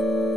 Uh,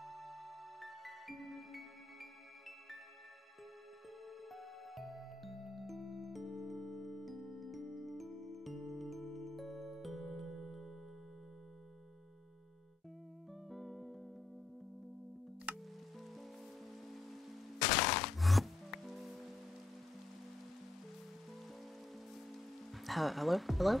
hello? Hello?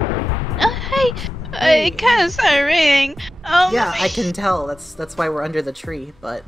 Oh, hey! Uh, it kind of started raining. Um, yeah, I can tell. That's that's why we're under the tree. But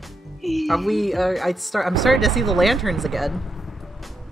Are we? Uh, I start. I'm starting to see the lanterns again.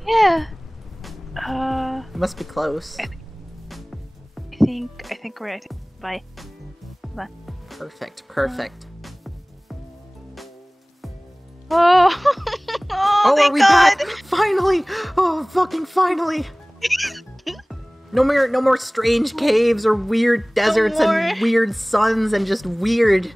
Yeah. Uh, You must be close. I think I think we're. I think, bye. Perfect. Perfect. Oh. oh, Oh, are we God. back? Finally! Oh, fucking finally! No more, no more strange caves or weird deserts and weird suns and just weird.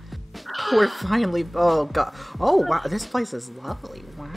We're finally. Oh god. Oh wow, this place is lovely. Wow.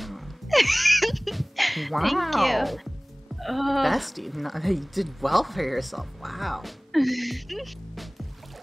Wow. you. Oh, Bestie, no, you did well for yourself. Wow.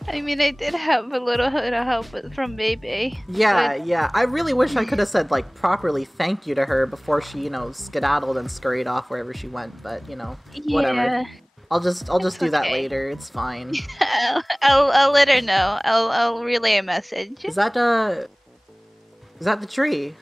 I mean, I did have a little bit of help from Baby. Yeah, yeah. I really wish I could have said like properly thank you to her before she, you know, skedaddled and scurried off wherever she went. But you know, whatever. I'll just, I'll just do that okay. later. It's fine. I'll, I'll, I'll let her know. I'll, I'll relay a message. Is that uh Is that the tree?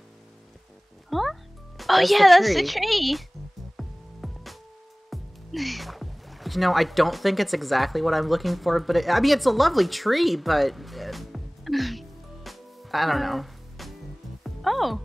Huh? Oh That's the yeah, that's the tree. You know, I don't think it's exactly what I'm looking for, but it, I mean, it's a lovely tree, but uh, I don't know. Oh,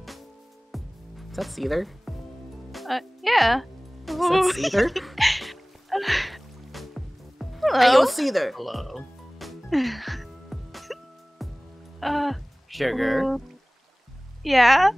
Is that Seether? uh, yeah. Is that Seether? Hello. Ayo, Seether. Hello. Uh, Sugar, oh. Yeah.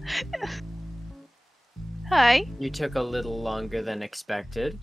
Hi. you took a little longer than expected.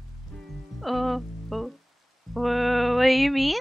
Oh, oh. Wha- What do you mean?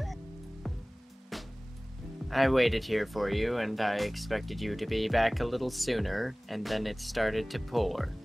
I waited here for you, and I expected you to be back a little sooner, and then it started to pour.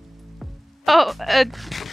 Oh, uh,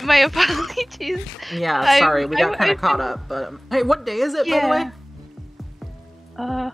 my apologies. Yeah, I- sorry, we got kind of caught up, but um, hey, what day is it, by the way? Uh,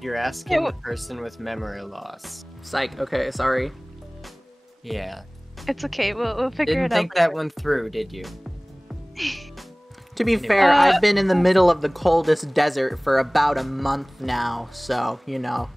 You're asking Yeah, the person with memory loss. Psych. Okay, sorry. Yeah. it's okay. We'll, we'll figure Didn't it think that one through, did you? To be fair, Uh, I've been in the middle of the coldest desert for about a month now, so you know.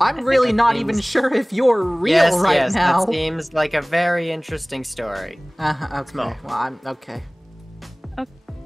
I'm really not seems- even sure if you're real yes, right yes, now. that seems like a very interesting story. Uh, okay. Small. Well, I'm okay.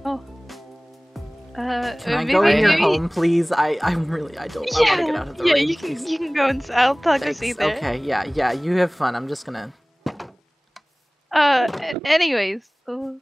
Oh. Uh, Can uh, I go in your maybe- home, please? I, I'm really, I don't. I want to get out of the yeah, rain. you can, please. you can go inside. I'll talk Thanks. to Seether. Okay, yeah, yeah. You have fun. I'm just gonna. Uh, anyways, uh,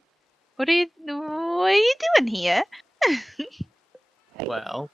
what are you, what are you doing here? Well,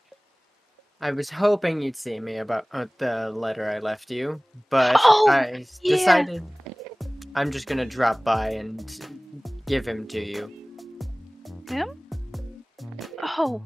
I was hoping you'd see me about uh, the letter I left you, but Oh, I yeah. decided I'm just gonna drop by and give him to you. Him? Oh.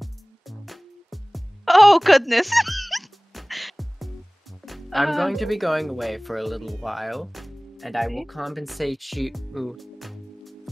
Oh goodness. I'm Uh, going to be going away for a little while, and I will compensate you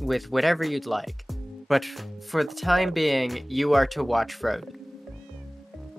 with whatever you'd like. But for the time being, you are to watch Frodo.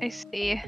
I see.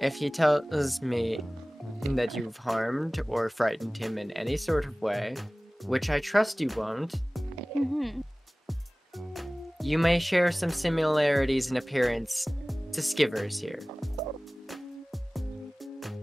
If he tells me that you've harmed or frightened him in any sort of way, which I trust you won't, hmm you may share some similarities in appearance to Skivers here.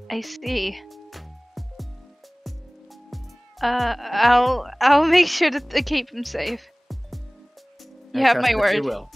I see. Uh, I'll I'll make sure to, to keep him safe. You I have my word. You will.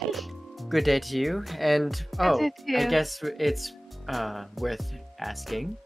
Good day to you, and oh, to I guess it's uh worth asking.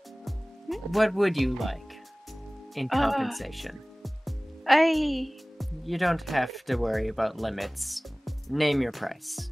Hmm? What would you like in Uh, compensation? I you don't have to worry about limits. Name your price.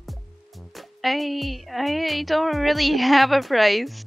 I I don't really have a price.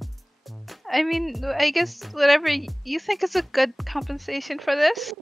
I mean, I guess whatever you think is a good compensation for this.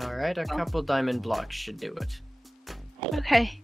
All right, a Oh. couple diamond blocks should do it. Okay.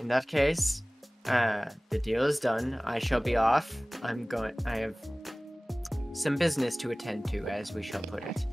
In that case, uh, the deal is done. I shall be off. I'm going. I have some business to attend to, as we shall put it.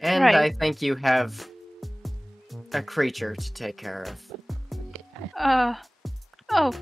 And Right. I think you have a creature to take care of. Uh. Oh.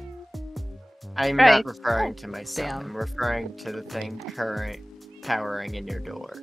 I'm Right. not referring to my son. Damn. I'm referring to the thing current cowering in your door.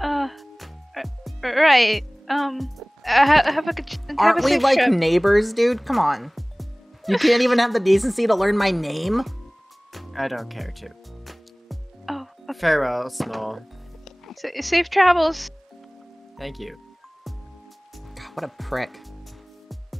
Uh. Right. Um. Uh, ha- have a good. ch- Have Aren't a we like trip. neighbors, dude? Come on. You can't even have the decency to learn my name. I don't care to. Oh. okay. Farewell, Small. Sa- safe travels. Thank you. God, what a prick.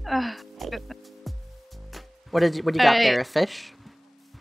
Uh, What did you? What do you got I- there? A fish?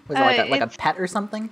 Was it like Uh, a, like a pet or something?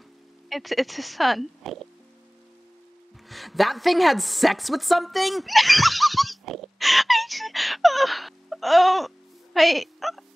It's it's his son. That thing had sex with something? I just, oh, I,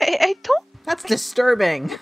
I I don't That's disturbing.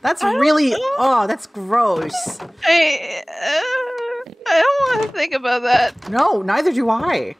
That's really know. oh, that's gross. I uh, I don't want to think about that. No, neither do I.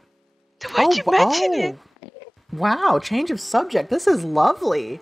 Why'd you oh, mention it? oh. Wow, change of subject. This is lovely.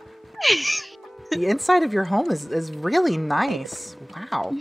the inside of your home is, is really nice. Wow.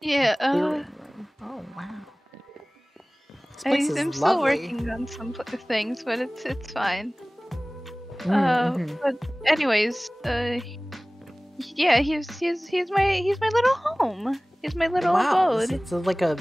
Yeah. Uh, oh wow. I, I'm still working on some things, but it's it's fine. Mm, Uh, mhm. but anyways, uh, yeah, he's he's he's my he's my little home. He's my little wow, it's, abode. it's a- like a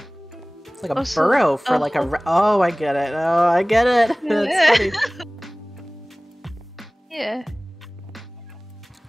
it's like a Oh, so- burrow for oh. like a oh I get it oh I get it it's Yeah,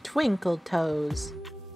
twinkle toes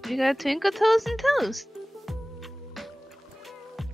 you got twinkle toes and toes.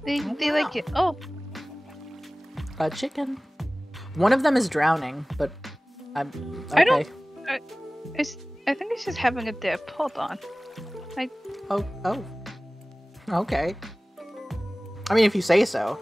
They Oh, they wow. like it. Oh, a chicken one of them is drowning but I'm okay I don't- it's I think it's just having a dip. Hold on. I. Oh oh okay I mean if you say so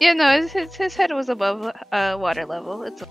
Yeah, no, his his, his head was above uh water level. It's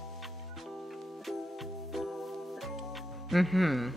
mm-hmm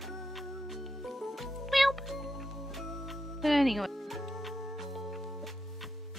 anyway.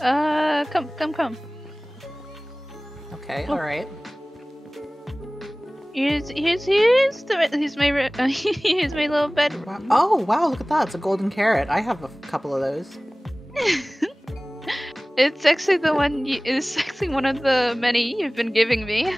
Uh, come come come. Okay Oh. all right Here's here's here's the here's my uh, here's my little bedroom. wow. oh wow look at that it's a golden carrot I have a couple of those It's actually the one. You, it's actually one of the many you've been giving me.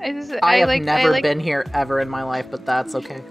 I just I, I, have like never I like been here ever in my life, but that's okay.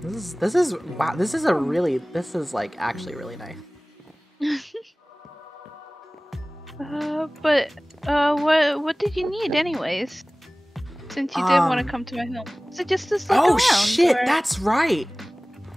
This is this is wow. This is a really this is like actually really nice. Uh, but uh, what what did you need anyways? Since you didn't want Um, to come to my home, is it just to stick Oh around? shit, or- that's right.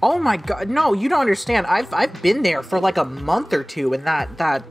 Oh my god, no, you don't understand. I've I've been there for like a month or two, and that that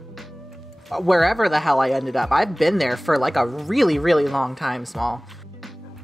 wherever the hell I ended up, I've been there for like a really really long time. Small.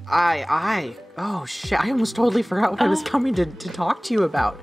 I I oh shit, I almost totally forgot what I was Oh. coming to to talk to you about.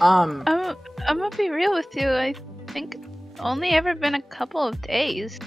Um. I'm I'm gonna be real with you. I think only ever been a couple of days.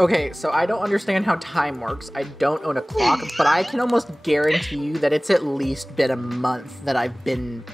Okay, so I don't understand how time works. I don't own a clock, but I can almost guarantee you that it's at least been a month that I've been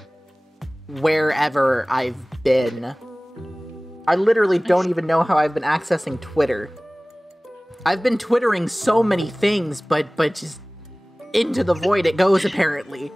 wherever I've been. I literally don't even know how I've been accessing Twitter. I've been twittering so many things, but but just into the void it goes apparently.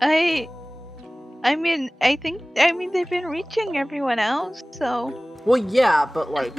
I I mean I think I mean they've been reaching everyone else, so Well, yeah, but like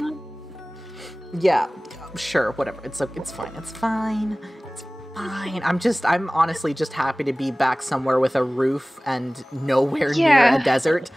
yeah, sure, whatever. It's like it's fine. It's fine. It's fine. I'm just I'm honestly just happy to be back somewhere with a roof and nowhere near a desert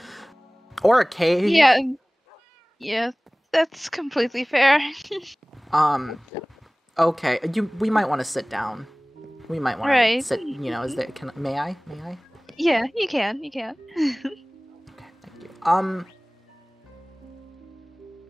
or a cave. yeah, yeah, that's completely fair. Um okay, you we might want to sit down. We might want Right. to sit, you know, is there can may I? May I? Yeah, you can, you can. Okay, thank you. Um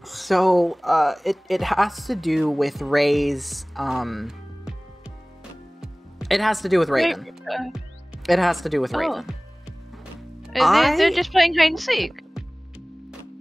so uh it it has to do with Ray's um it has to do with Raven. Uh, It has to do with Oh. Raven. they, they're just playing hide and seek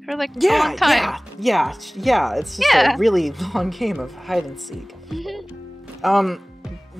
for like a Yeah, long time. yeah, yeah, yeah. It's just Yeah. a really long game of hide and seek. Mhm. Um,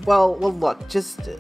well, well, look, just uh,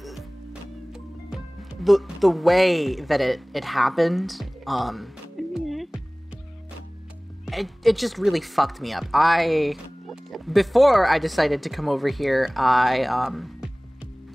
the the way that it it happened, um, Mhm. it it just really fucked me up. I before I decided to come over here, I um,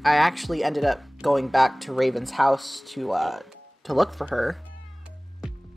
I actually ended up going back to Raven's house to uh to look for her.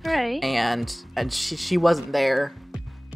Right. and and she she wasn't there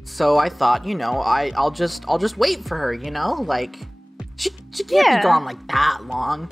so i thought you know i i'll just i'll just wait for her you know like she she can't Yeah. be gone like that long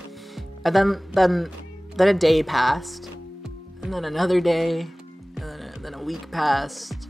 and then then then a day passed and then another day and then a, then a week passed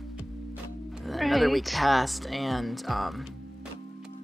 and then another week passed and um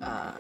uh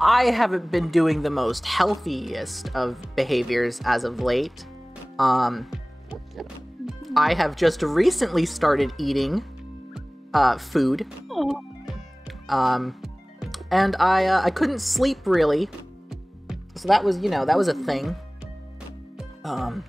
i haven't been doing the most healthiest of behaviors as of late. Um I have just recently started eating uh, food, Oh, um, and I uh, I couldn't sleep really, so that was you know that was a thing. Um,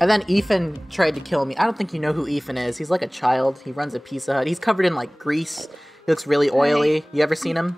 and then Ethan tried to kill me. I don't think you know who Ethan is. He's like a child. He runs a Pizza Hut. He's covered in like grease. He looks really oily. You ever seen him?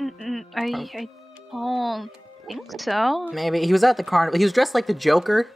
Mm-mm, I I don't think so. Maybe he was at the carnival. He was dressed like the Joker.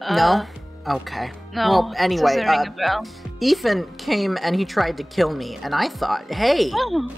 Uh, no. Okay. No. Well, anyway, uh. Ethan came and he tried to kill me, and I thought, hey, Oh,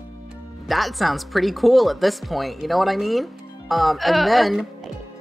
that sounds pretty cool at this point. You know what I mean? Um, and Uh, then,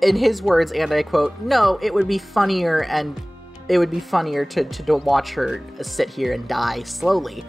in his words, and I quote, "No, it would be funnier and it would be funnier to to, to watch her sit here and die slowly."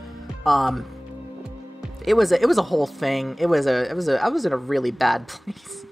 Um, it was a, it was a whole thing. It was a it was a I was in a really bad place.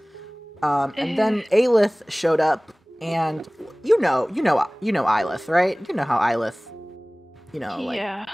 Um, and then Aelith showed up, and you know you know you know Aelith, right? You know how Aelith, you know, like yeah.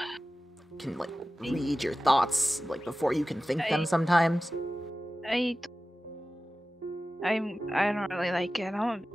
can like read your thoughts like before you can think them sometimes. I. I'm. I don't really like it. I'm.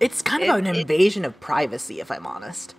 It's kind of an it- invasion of privacy, if I'm honest.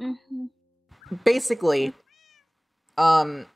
mhm. Basically, um,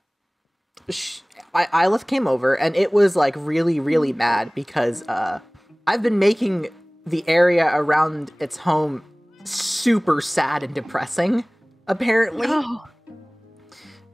sh- I- Aelith came over, and it was like really, really mad because uh, I've been making the area around its home super sad and depressing, apparently. Oh.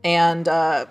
and uh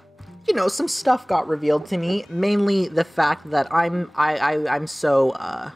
you know some stuff got revealed to me mainly the fact that i'm i, I i'm so uh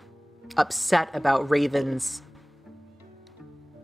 upset about raven's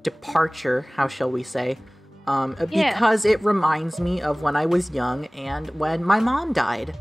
departure how shall we say um Yeah. because it reminds me of when i was young and when my mom died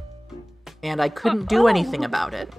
and i couldn't do oh. anything about it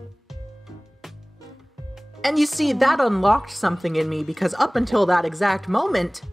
and you see that unlocked something in me because up until that exact moment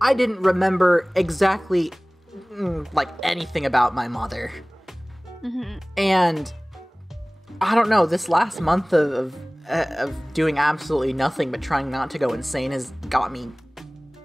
I didn't remember exactly like anything about my mother. Mhm. And I don't know, this last month of of, uh, of doing absolutely nothing but trying not to go insane has got me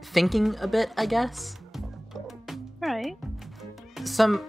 thinking a bit, I guess. Right. Some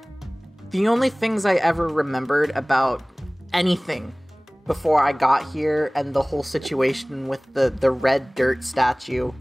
the only things I ever remembered about anything before I got here and the whole situation with the the red dirt statue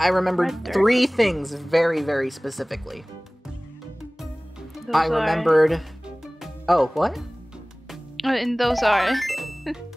I remembered three things very, very specifically. Those I are- remembered. Oh, what? Oh, and those are.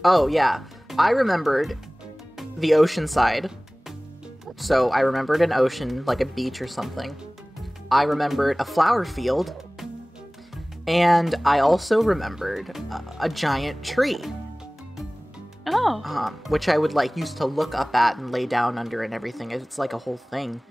Oh, yeah. I remembered the ocean side. So I remembered an ocean, like a beach or something. I remembered a flower field. And I also remembered a, a giant tree, Oh. um, which I would like used to look up at and lay down under and everything. It's like a whole thing.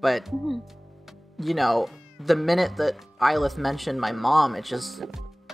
But Mhm. you know, the minute that Eilith mentioned my mom, it just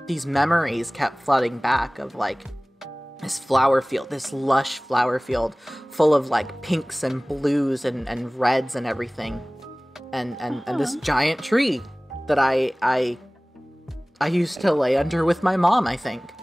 these memories kept flooding back of like this flower field, this lush flower field full of like pinks and blues and, and reds and everything. And and, and this Uh-huh. giant tree that I I I used to lay under with my mom, I think.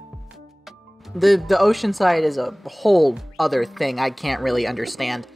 The the ocean side is a whole other thing I can't really understand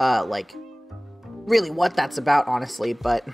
uh like really what that's about honestly, but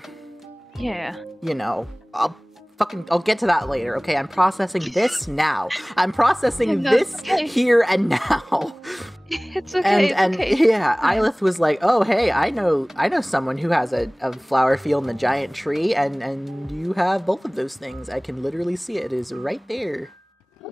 Yeah. you know, I'll fucking I'll get to that later. Okay, I'm processing this now. I'm processing no, this okay. here and now. It's okay. and it's and okay. yeah, Eilith was like, "Oh, hey, I know I know someone who has a, a flower field and a giant tree, and and you have both of those things. I can literally see it. It is right there."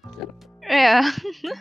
Yeah.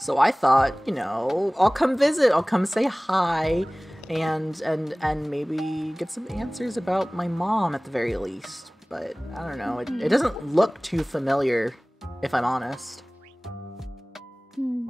So I thought, you know, I'll come visit. I'll come say hi, and and and maybe get some answers about my mom at the very least. But I don't know. It, it doesn't look too familiar, if I'm honest. Hmm.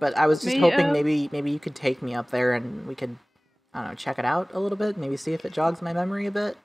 But I was just hoping uh, maybe maybe you could take me up there and we could, I don't know, check it out a little bit. Maybe see if it jogs my memory a bit.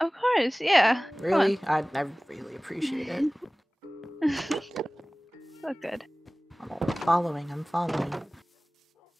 of course. Yeah. Really, I I really appreciate it. so good. I'm following. I'm following.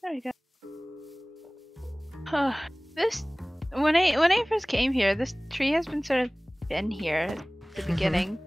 There you go. Huh. this when I when I first came here, this tree has been sort of been here at the Mhm. beginning.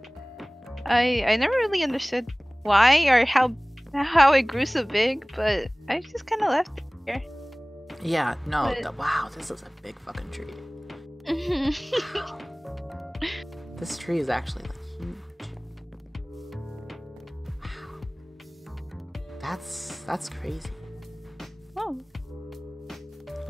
I I never really understood why or how how it grew so big, but I just kind of left it. here. Yeah. No. But- th- wow. This is a big fucking tree. This tree is actually like That's that's crazy. oh.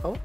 Oh.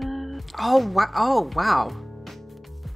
Uh, Oh wow! Oh wow!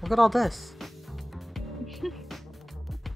Look at all this.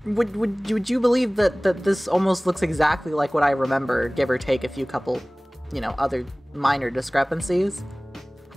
would would would you believe that that this almost looks exactly like what I remember, give or take a few couple, you know, other minor discrepancies?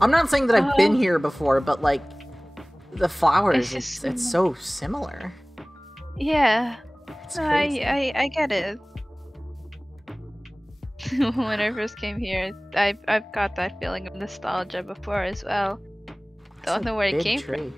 I'm not saying that I've been Um, here before, but like the flowers, it's it's, it's so similar. Yeah, I. I I get it. when I first came here, I've I've got that feeling of nostalgia before as well. It's Don't know where it came tree.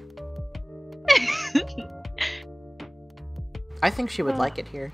I think she would Oh. like it here.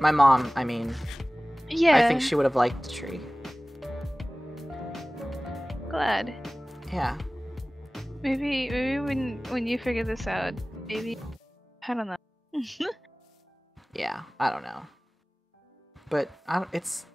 My mom, I mean, yeah, I think she would have liked the tree. glad. Yeah. Maybe maybe when when you figure this out, maybe I don't know. Yeah, I don't know. But I don't, it's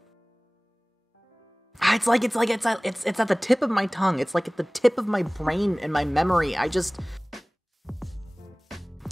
Ah, it's like it's like it's at, it's it's at the tip of my tongue. It's like at the tip of my brain and my memory. I just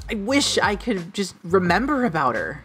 I wish I could just remember about her.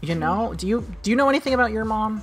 You know? Do you do you know anything about your mom?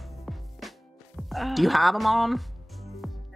Do you Uh, have a mom?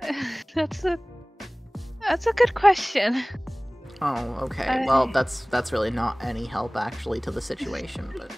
that's a that's a good question. Oh, okay. Well, that's that's really not any help actually to the situation, but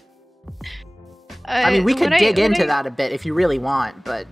I, I mean, we could when I- dig into that a bit if you really want, but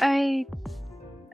I,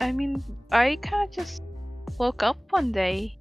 I mean, I kind of just woke up one day,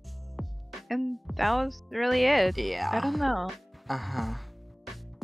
and that was really it. Yeah. I don't know. Uh-huh.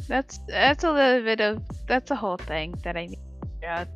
That's that's a little bit of that's a whole thing that I need to figure out.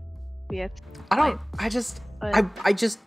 I don't I just but I I just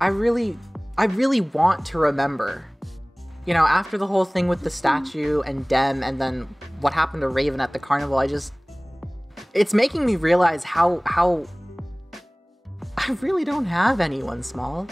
I really I really want to remember. You know, after the whole thing with the statue and Dem and then what happened to Raven at the carnival, I just it's making me realize how how I really don't have anyone small.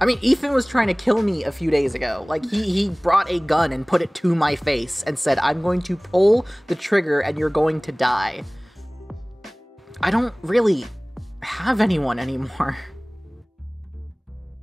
I mean, Ethan was trying to kill me a few days ago. Like he he brought a gun and put it to my face and said, "I'm going to pull the trigger and you're going to die." I don't really have anyone anymore.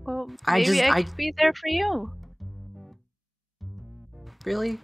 well, I maybe just- I I- be there for you. Really?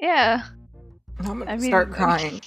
Yeah. I'm gonna I mean, start crying.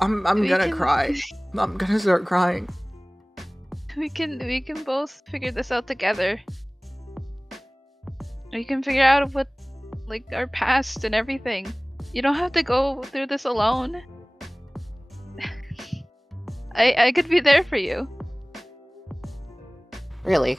I'm I'm gonna can- cry. I'm gonna start crying. we can we can both figure this out together. We can figure out what like our past and everything. You don't have to go through this alone. I I could be there for you. Really?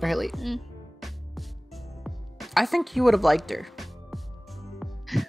Really? Mm. I think you would have liked her.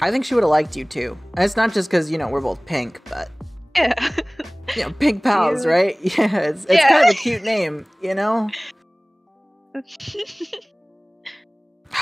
I think she would have liked you too. And it's not just because, you know, we're both pink, but, Yeah. you know, pink pals, right? Yeah, it's, it's Yeah. kind of a cute name, you know?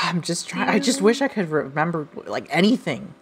I'm just trying. I just wish I could remember, like, anything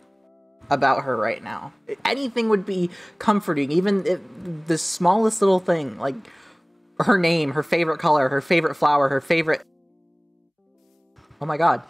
about her right now. Anything would be comforting, even the smallest little thing, like her name, her favorite color, her favorite flower, her favorite. Oh my god.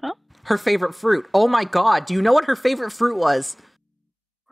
Huh? Her favorite fruit. Oh my god. Do you know what her favorite fruit was?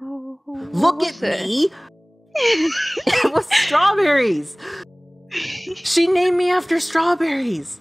Look at me. it was strawberries. She named me after strawberries.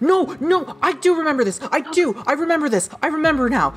No, no, I do remember this. I do. I remember this. I remember now.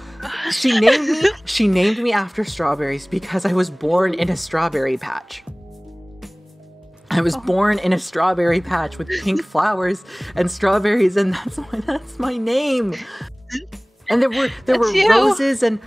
She named me. She named me after strawberries because I was born in a strawberry patch. I was oh. born in a strawberry patch with pink flowers and strawberries, and that's why that's my name. And there were there were you. roses and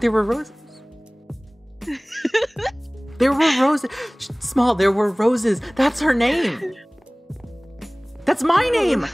there were roses. There were roses. Small, there were roses. That's her name. That's my name.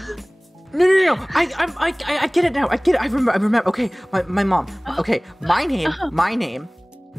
No, no, no. I, I, I, I get it now. I get it. I remember. I remember. Okay, my, my mom. Uh-huh. Okay, my name. Uh-huh. My name.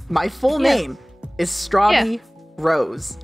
My full Yeah. name is Strawbie Rose.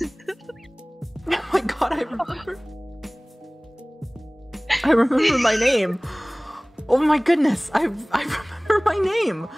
oh my god! I remember. I remember my name. Oh my goodness! I, I remember my name.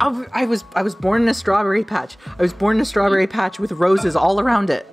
I, w- I was I was born in a strawberry patch. I was born in a strawberry patch with roses all around it.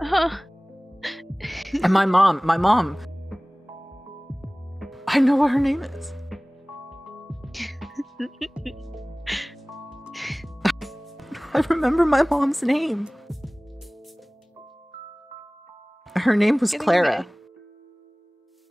Huh. And my mom, my mom, I know what her name is. I remember my mom's name. Her name was Getting Clara.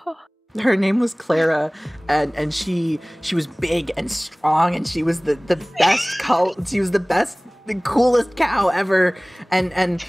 Oh. her name was Clara, and and she she was big and strong, and she was the the best cow. She was the best, the coolest cow ever, and and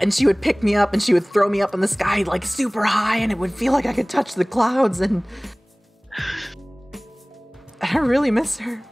and she would pick me up and she would throw me up in the sky like super high, and it would feel like I could touch the clouds, and I really miss her.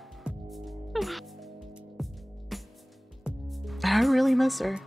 I really miss her.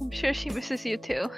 I'm sure she misses you too.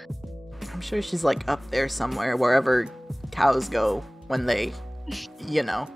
I'm sure she's like up there somewhere, wherever cows go when they, you know.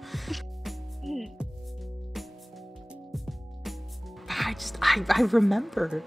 I just, I, I remember.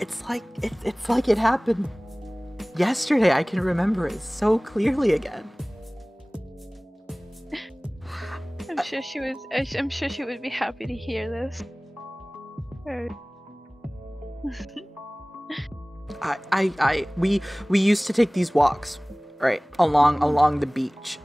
It's like, it, it's like it happened yesterday. I can remember it so clearly again. I'm sure she was. I'm sure she would be happy to hear this. I, I, I, we, we used to take these walks, right, along, along the beach,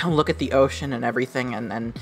and look at the ocean and everything, and and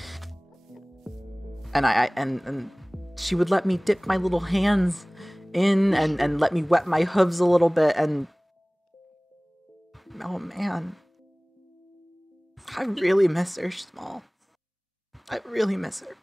and I, I and and she would let me dip my little hands in and and let me wet my hooves a little bit, and oh man, I really miss her, small. I really miss her.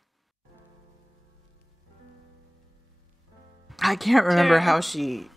I can't remember how she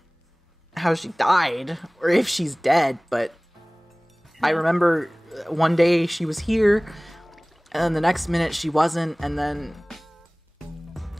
how she died or if she's dead, but I remember uh, one day she was here and then the next minute she wasn't and then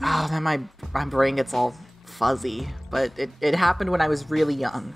oh then my my brain gets all fuzzy, but it, it happened when I was really young.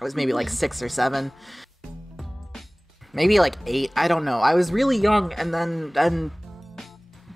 I was maybe like 6 or 7. Maybe like 8, I don't know. I was really young and then then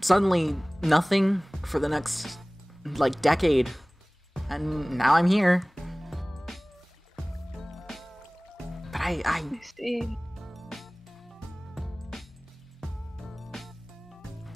suddenly nothing for the next like decade. And now i'm here. But i i I see.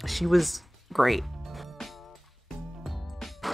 she was great.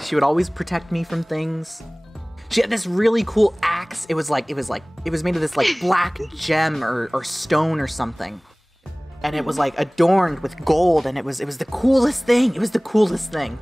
She would always protect me from things. She had this really cool it was like it was like it was made of this like black gem or, or stone or something. And it was like adorned with gold and it was it was the coolest thing. It was the coolest thing.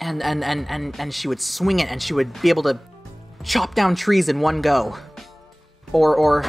And and and and, and she would swing it and she would be able to chop down trees in one go. Or or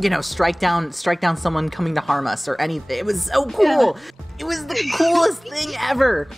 you know strike down strike down someone coming to harm us or anything it was so cool. It was the coolest thing ever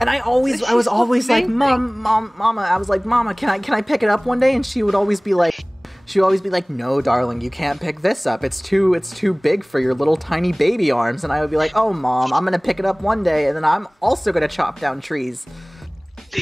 and i always i was always like mom mom mama. I was like mama can i can i pick it up one day? And she would always be like she would always be like no darling you can't pick this up. It's too it's too big for your little tiny baby arms. And i would be like oh mom i'm gonna pick it up one day and then i'm also gonna chop down trees.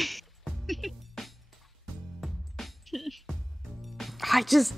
I just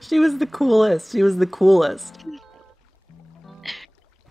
she was the coolest. She was the coolest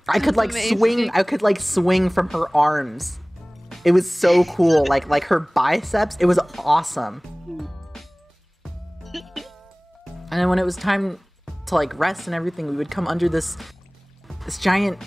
i could like swing i could like swing from her arms. It was so cool. Like like her biceps it was awesome. And then when it was time to like rest and everything we would come under this this giant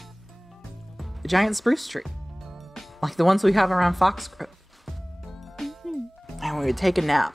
giant spruce tree. Like the ones we have around FoxGrove and we would take a nap.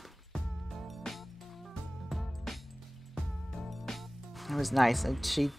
It was nice. And she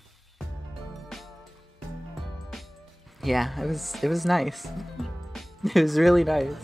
yeah it was it was nice it was really nice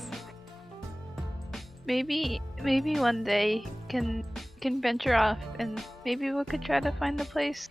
Maybe maybe one day can can venture off and maybe we could try to find a place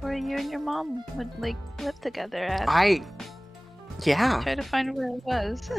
where you and your mom would like live together at. i yeah Try to find where it was.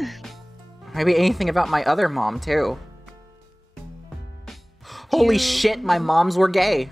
Maybe anything about my other mom too. Holy You- shit, my moms were gay.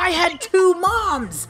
I had two moms.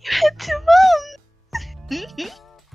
you had two moms.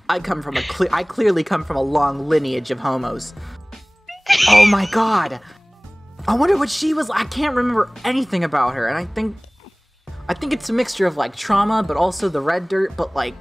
I come from a cle- I clearly come from a long lineage of homos. Oh my god. I wonder what she was. I can't remember anything about her and I think I think it's a mixture of like trauma but also the red dirt but like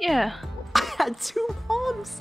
yeah. I had two moms.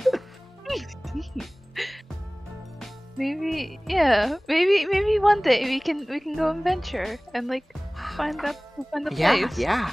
Maybe yeah. Maybe maybe one day we can we can go and venture and like find that find the Yeah, place. yeah.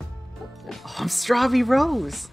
Oh, I'm Strawbie Rose.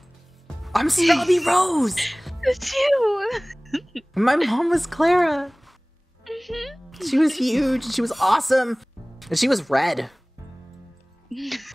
I'm Strawbie Rose. It's you. My mom was Clara. Mm-hmm. She was huge. She was awesome. And she was red.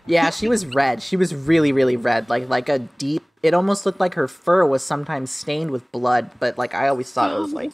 Yeah, she was red. She was really, really red. Like like a deep it almost looked like her fur was sometimes stained with blood, but like I always thought it was oh like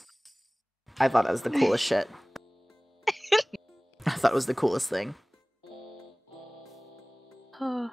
I thought that was the coolest shit. I thought it was the coolest thing. Oh.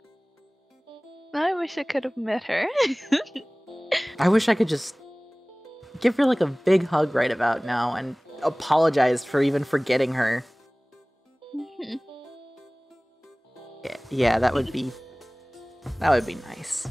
I wish I could have met her. I wish I could just give her like a big hug right about now and apologize for even forgetting her. Mhm. Yeah, yeah, that would be that would be nice.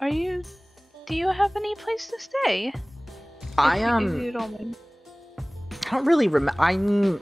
Are you? Do you have any place to stay? I if um you don't mind. I don't really remember. I mean,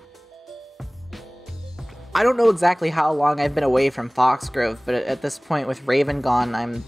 I don't know exactly how long I've been away from FoxGrove, but at, this point, with Raven gone, I'm.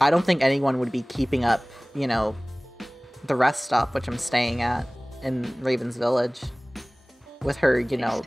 I don't think anyone would be keeping up, you know, the rest stop which I'm staying at in Raven's Village, with her, you know,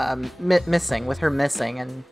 um, mi- missing, with her missing, and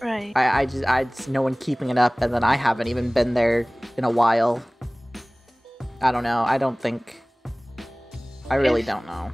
Right. I, I just, I just, no one keeping it up, and then I haven't even been there in a while. I don't know. I don't think. I really If- don't know.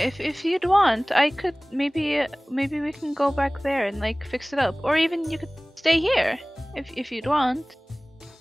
If if you'd want, I could maybe uh, maybe we can go back there and like fix it up, or even you could stay here if if you'd want.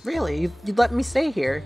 Really, you, you'd let me stay here?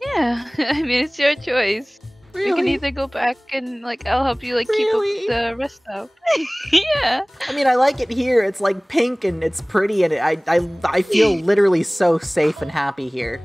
Yeah, I mean it's your choice. Really? You can either go back and like I'll help you like Really? keep up the rest up. yeah. I mean, I like it here. It's like pink and it's pretty, and I, I, I feel literally so safe and happy here.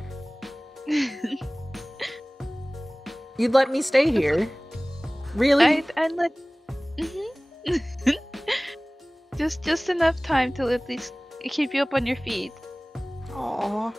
You'd let me stay here? Really? I'd let. Mhm. just just enough time to at least keep you up on your feet, Aw.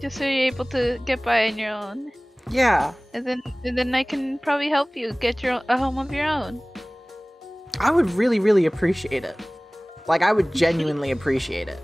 just so you're able to get by on your own, Yeah. and then and then I can probably help you get your a home of your own. I would really, really appreciate it. Like, I would genuinely appreciate it.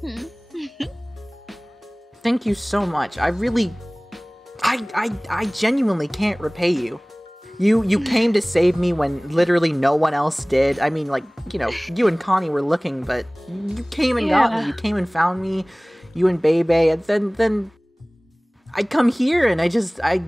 Hmm. Thank you so much. I really, I, I, I genuinely can't repay you. You, you came to save me when literally no one else did. I mean, like, you know, you and Connie were looking, but you came and got me. You came and found me. You and Bebe, and then, then, I come here and I just, I,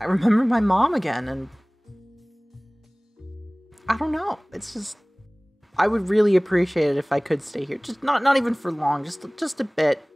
I remember my mom again, and I don't know. It's just, I would really appreciate it if I could stay here. Just not, not even for long. Just, just a bit.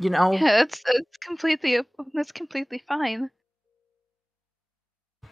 You know. Yeah, that's that's completely that's completely fine.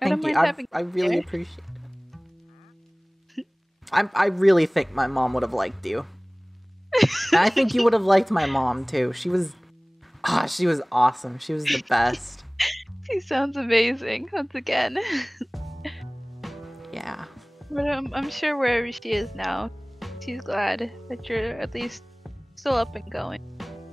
Thank you. I, I really appreciate it. I I really think my mom would have liked you. and I think you would have liked my mom too. She was ah, she was awesome. She was the best. She sounds amazing once again. Yeah. but I'm I'm sure wherever she is now, she's glad that you're at least still up and going.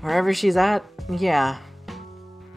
Wherever she's at, yeah.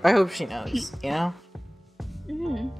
I hope she knows, you know? Mhm.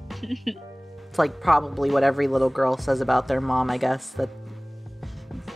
It's like probably what every little girl says about their mom, I guess, that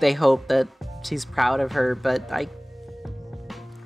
they hope that she's proud of her, but I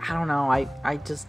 I don't know, I I just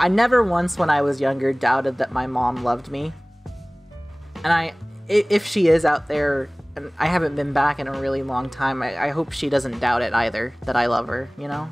I never once when I was younger doubted that my mom loved me. And I if she is out there and I haven't been back in a really long time, I, I hope she doesn't doubt it either, that I love her, you know?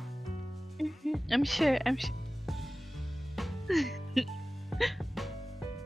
Mhm. I'm sure. I'm sure.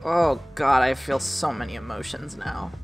Oh god, I feel so many emotions now.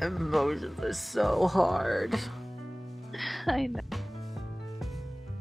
Emotions are so hard. I know.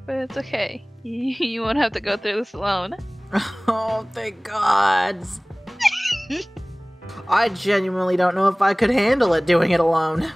But it's okay. You, you won't have to go through this alone. Oh, thank God. I genuinely don't know if I could handle it doing it alone.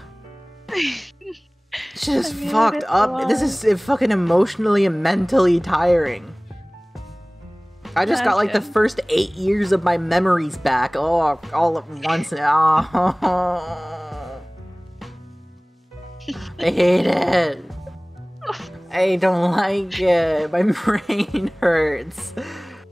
It's just fucked up. This is fucking emotionally and mentally tiring. I just got like the first eight years of my memories back. Oh, all at once. Oh. I hate it. I don't like it. My brain hurts.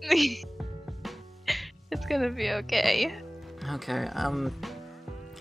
it's gonna be okay. Okay, um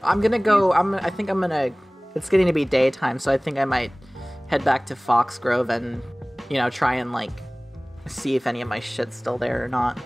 I'm gonna go I'm I think I'm gonna it's getting to be daytime, so I think I might head back to FoxGrove and you know, try and like see if any of my shit's still there or not.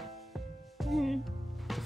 Mm-hmm.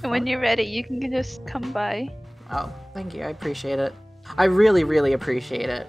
And when you're ready, you can just come by. Oh, thank you, I appreciate it. I really, really appreciate it.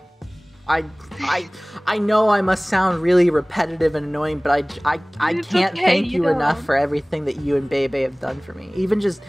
I, I, I know I must sound really repetitive and annoying, but I, I, I It's can't okay, thank you you enough for everything that you and Bebe have done for me. Even just,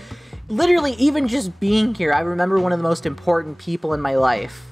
literally, even just being here, I remember one of the most important people in my life.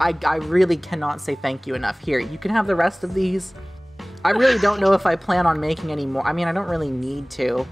I, I really cannot say thank you enough. Here, you can have the rest of these. I really don't know if I plan on making any more. I mean, I don't really need to.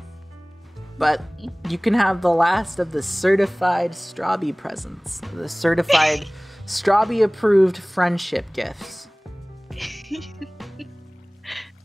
But you can have the last of the certified Strawbie presents. The certified Strawbie approved friendship gifts.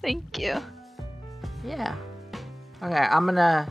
Thank you. Yeah. Okay, I'm gonna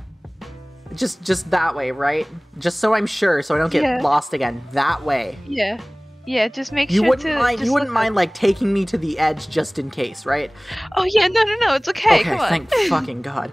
just just that way, right? Just so I'm sure, so I don't get Yeah. lost again. That way. Yeah. Yeah, just make You sure wouldn't to mind. just You wouldn't mind like taking me to the edge just in case, right? Oh yeah, no no no, it's okay. okay, Come on. thank fucking god.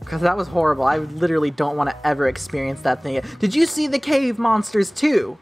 Because that was horrible. I literally don't want to ever experience that thing. Did you see the cave monsters too?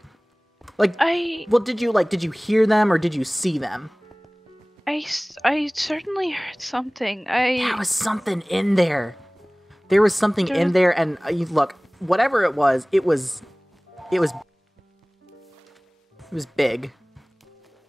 Like, I well, did you like? Did you hear them or did you see them? I, I certainly heard something. I There was something in there. There was something There in there, and uh, you look, whatever it was, it was, it was, it was big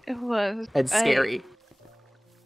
it was and scary.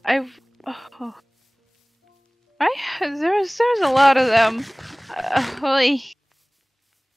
I've oh, I there's there's a lot of them. Uh, holy,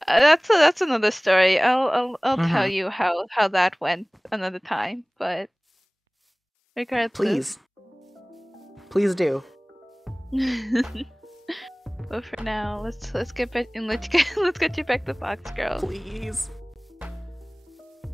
uh, that's a, that's another story. I'll I'll, I'll tell Mhm. you how how that went another time. But regardless, Please, please do. but for now, let's let's get back and let's get let's get you back to FoxGrove. Please.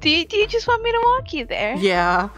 Do you, do you just want me to walk you there? Yeah.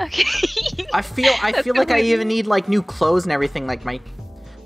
Okay. I feel I feel like I even need like new clothes and everything. Like my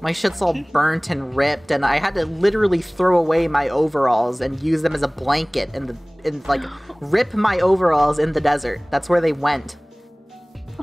my shit's all burnt and ripped, and I had to literally throw away my overalls and use them as a blanket and the and like rip my overalls in the desert. That's where they went.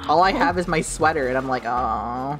All I have is my sweater, and I'm like, oh.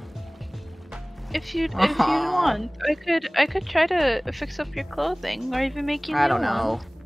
If you if you Uh-huh. want, I could I could try to fix up your clothing or even make you. I don't know. I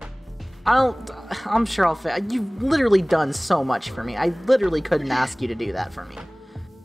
don't. I'm sure I'll fit. You've literally done so much for me. I literally couldn't ask you to do that for me.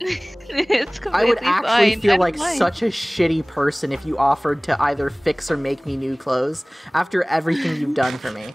it's completely I would actually fine. Feel don't like mind. such a shitty person if you offered to either fix or make me new clothes after everything you've done for me.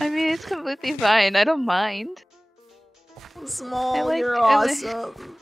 I mean, it's completely fine. I don't mind. Small, like- you're I like- awesome.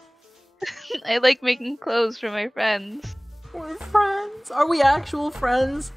I like making clothes for my friends. We're friends. Are we actual friends?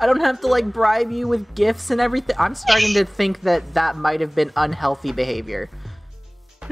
I don't have to like bribe you with gifts and everything. I'm starting to think that that might have been unhealthy behavior.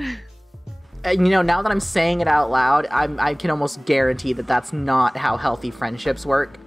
And you know, now that I'm saying it out loud, I'm, I can almost guarantee that that's not how healthy friendships work.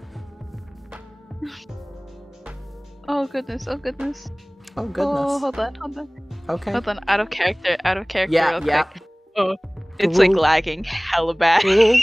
Oh goodness! Oh goodness! Oh Oh, goodness. hold on, hold on, Okay. hold on. Out of character, out of character. Yeah, yeah. quick. Oh, it's like lagging hella bad.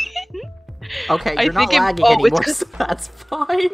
Okay, I you're not think it- lagging oh, anymore, so that's fine.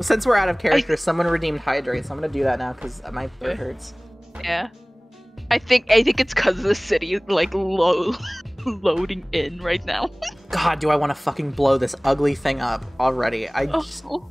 Since we're out of character, someone redeemed hydrate, so I'm gonna do that now because my throat hurts. Yeah. I think I think it's because the city is like low loading in right now. God, do I want to fucking blow this ugly thing up already? I just Oh,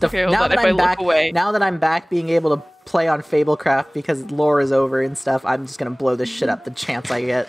the, Okay, now on, that if I I'm look back, away. now that I'm back, being able to play on FableCraft because lore is over and stuff, I'm just gonna blow this shit up the chance I get.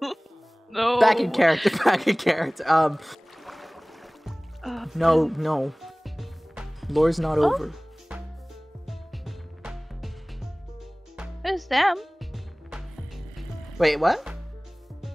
no. Back in character, back in character. Um, Uh, no, no, lore's not Oh. over. Who's them? Wait, what?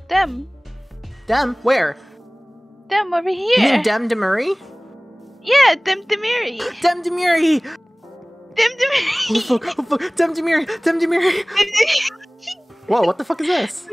Them. Them? Where? Them over You here. mean Dem Demuri? yeah, them Demiri. Dem Demuri! Them Oh Demiri. fuck, oh fuck, Dem Demuri! Dem Demuri! Whoa, what the fuck is this?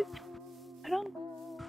I don't.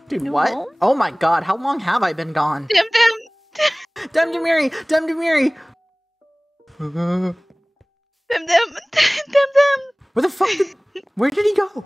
Dude, what? Oh my god, how long have I been gone? Them. Dem Demuri! Dem Demuri! Uh, Them them. Them them. Where the fuck did... Where did he go?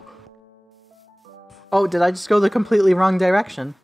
Oh, did I just go the completely wrong direction?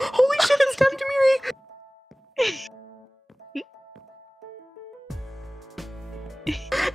Holy shit, it's Dem Demuri!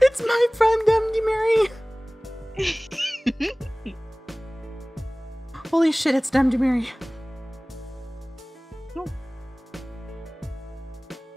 It's my friend Dem Demuri! Holy shit, it's Dem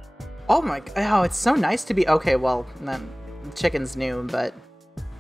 Oh my oh, it's so nice to be okay, well, then chicken's new, but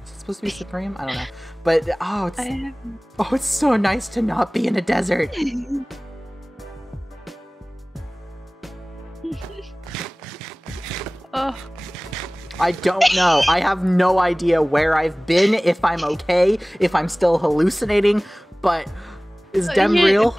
is it supposed to be supreme? I don't know. But oh, it's I oh, it's so nice to not be in a desert. Oh, I don't know. I have no idea where I've been, if I'm okay, if I'm still hallucinating, but is Dem yeah. real?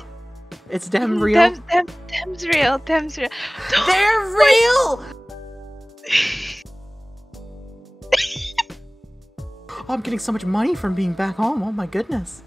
It's Dem real? Dem, Dem, Dem's real. Dem's real. They're real! Oh, I'm getting so much money from being back home. Oh my goodness.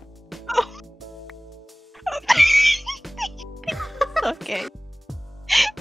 okay.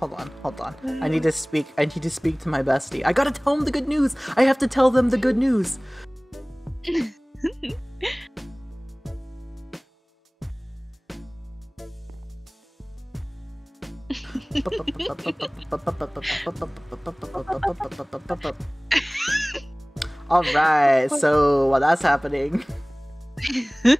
Hold on, hold on. I mm. need to speak. I need to speak to my bestie. I gotta tell him the good news. I have to tell them the good news. All right, so while that's happening,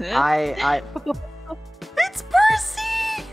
I I it's Percy.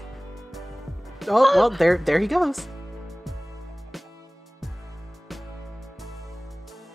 Oh well, there there he goes.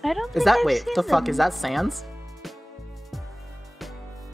I don't. Is that I've wait? The fuck them. is that? Sans?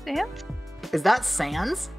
Sans? Is that Sans?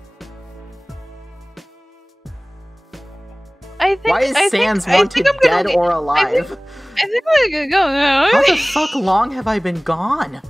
I think. Why is I think- Sans I wanted think I'm gonna dead or alive? I think I'm gonna go now. How the fuck long have I been gone?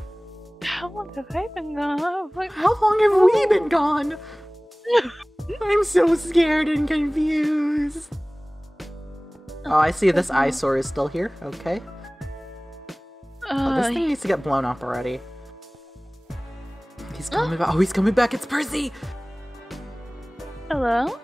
How long have I been gone? Like, How long have we been gone? I'm so scared and confused. Oh, I see this eyesore is still here. Okay. Oh, this uh, thing needs to get blown up already. He's coming back. Oh, he's coming back. It's Percy. hello?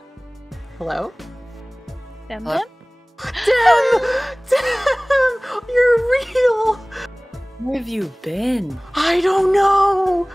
Hello? Dem Hello? Dem? Damn! Damn! You're real! Where have you been? I don't know!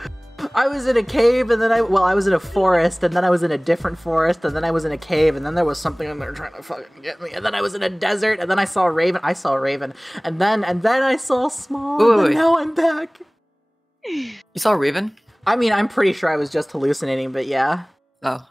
I was in a cave and then I, well, I was in a forest and then I was in a different forest and then I was in a cave and then there was something in there trying to fucking get me and then I was in a desert and then I saw a raven. I saw a raven and then, and then I saw small Wait, wait, and wait. now I'm back. You saw a Raven? I mean, I'm pretty sure I was just hallucinating, but yeah. Oh.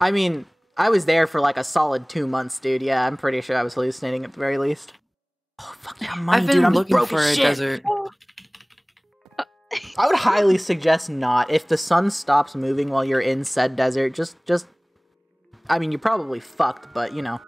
I mean, I was there for like a solid two months, dude. Yeah, I'm pretty sure I was hallucinating at the very least. Oh, fuck yeah, money, I've been dude. I'm looking broke for a shit. desert. I would highly suggest not. If the sun stops moving while you're in said desert, just just I mean, you're probably fucked, but you know.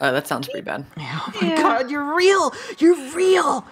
Oh, that sounds pretty bad. Yeah, oh my Yeah. god, you're real. You're real.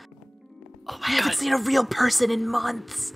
Oh I haven't seen a real person in months.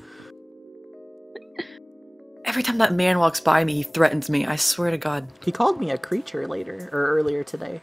Every time that man walks by me, he threatens me. I swear to God. He called me a creature later or earlier today.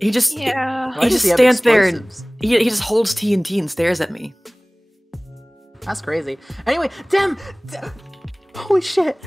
He just Yeah. Why he just he stands there and he, he just holds TNT and stares at me. That's crazy. Anyway, Dem, Dem holy shit.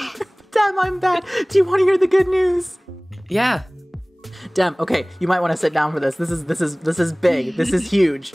Dem, I'm back. Do you want to hear the good news? Yeah. Dem, okay, you might want to sit down for this. This is this is this is big. This is huge.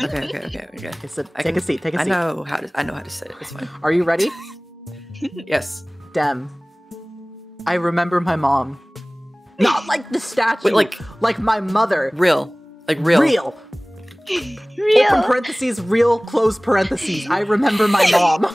Okay, okay, okay, okay. Okay, sit, I take a seat. Take a I seat. I know how to I know how to say it. It's fine. Are you ready? Yes. Dem. I remember my mom. Not like the statue. Wait, like- like my mother. Real. Like real. Real. Open parentheses, real, close parentheses. I remember my mom.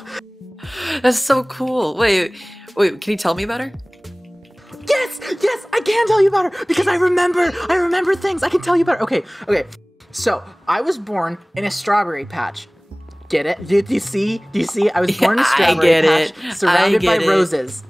That's so cool. Wait, wait, can you tell me about her? Yes, yes, I can tell you about her because I remember. I remember things. I can tell you about her. Okay, okay. So I was born in a strawberry patch. Get it? Do, do you see? Do you see? I was born in a I strawberry get patch, it. I surrounded by it. roses.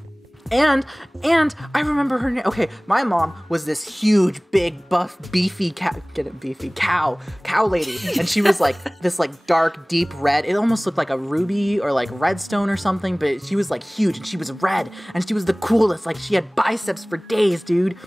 And and I remember her name. Okay, my mom was this huge, big, buff, beefy cow. Get it? Beefy cow, cow lady, and she was like this like dark, deep red. It almost looked like a ruby or like redstone or something, but she was like huge and she was red and she was the coolest. Like she had biceps for days, dude.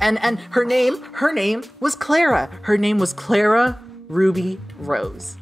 And and her name, her name was Clara. Her name was Clara Ruby Rose.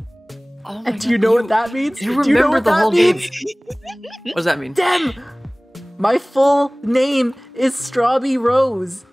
Oh And do you know what that means? You Do you know remember what the that whole means? game. What does that mean? Dem! My full name is Strawbie Rose.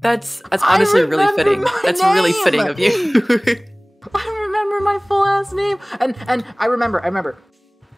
That's that's honestly really fitting. my That's really fitting of you. I remember my full ass name. And and I remember, I remember.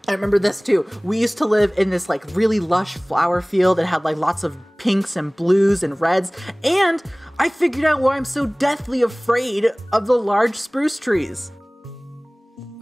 I remember this too. We used to live in this like really lush flower field that had like lots of pinks and blues and reds. And I figured out why I'm so deathly afraid of the large spruce trees.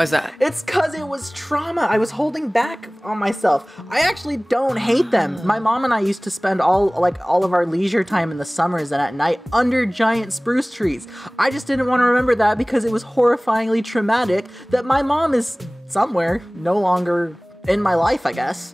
What's that? It's cause it was trauma. I was holding back on myself. I actually don't hate them. My mom and I used to spend all like all of our leisure time in the summers and at night under giant spruce trees. I just didn't want to remember that because it was horrifyingly traumatic that my mom is somewhere no longer in my life, I guess.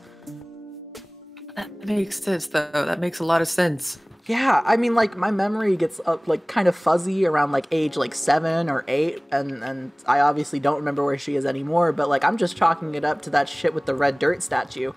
That makes sense, though. That makes a lot of sense. Yeah, I mean, like my memory gets uh, like kind of fuzzy around like age like seven or eight, and and I obviously don't remember where she is anymore. But like I'm just chalking it up to that shit with the red dirt statue.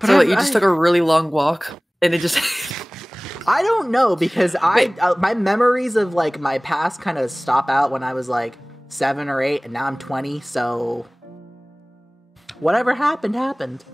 But so what, you just I- took a really long walk, and it just. I don't know because I uh, my memories of like my past kind of stop out when I was like seven or eight, and now I'm twenty. So whatever happened happened.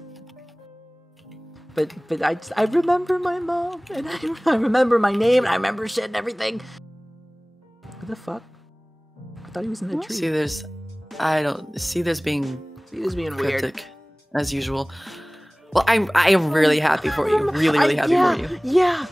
But but I just, I remember my mom and I, I remember my name and I remember shit and everything. What the fuck? I thought he was in the tree. see, there's. I don't see this being See, this being weird. as usual. Well, I'm. I am really happy for you. Really, really I- happy yeah, for you. Yeah,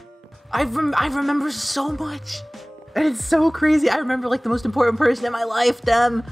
I rem- I remember so much, and it's so crazy. I remember like the most important person in my life, them.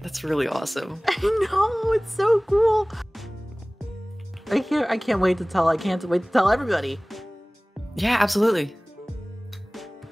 That's really awesome. I know it's so cool. I can't. I can't wait to tell. I can't wait to tell everybody. Yeah, absolutely.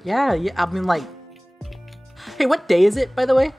Yeah, yeah. I mean, like, hey, what day is it, by the way?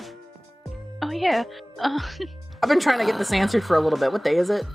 Oh yeah. Uh, I've been trying to get this answered for a little bit. What day is it?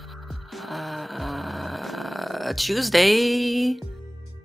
Uh, Tuesday,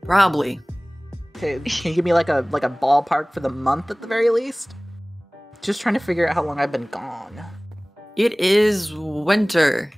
probably. Okay, can you give me like a like a ballpark for the month at the very least? Just trying to figure out how long I've been gone. It is winter,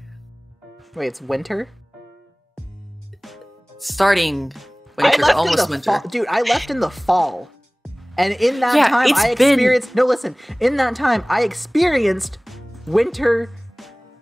Wait, it's winter. starting winter, almost winter. fall, dude. I left in the fall, and in that Yeah, time, it's I been- experienced. No, listen. In that time, I experienced winter,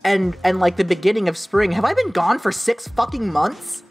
and and like the beginning of spring. Have I been gone for six fucking months?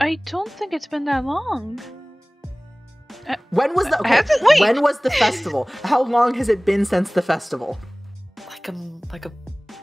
I don't think it's been that long. Uh, when was the uh, okay, Has it? Wait. when was the festival? How long has it been since the festival? Like a like a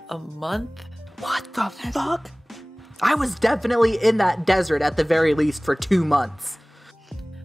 a month. What the fuck? I was definitely in that desert at the very least for two months.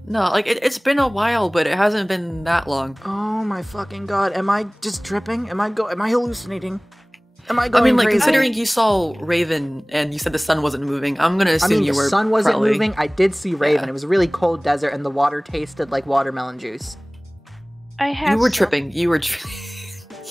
No, like it, it's been a while, but it hasn't been that long. Oh my fucking god! Am I just tripping? Am I go? Am I hallucinating? Am I going? I mean, like crazy? considering you saw Raven and you said the sun wasn't moving, I'm gonna I mean, you the were. sun wasn't probably- moving. I did see Raven. Yeah. It was a really cold desert, and the water tasted like watermelon juice. I have. You were some- tripping. You were. Tri-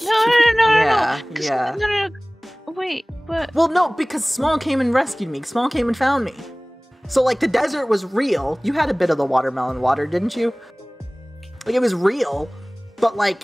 No, no, no, no, no, Yeah, no. 'Cause- yeah. No, no, no. Wait, but Well, no, because Small came and rescued me. Small came and found me. So, like, the desert was real. You had a bit of the watermelon water, didn't you? Like, it was real, but like,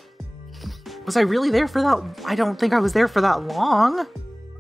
was I really there for that? I don't think I was there for that long.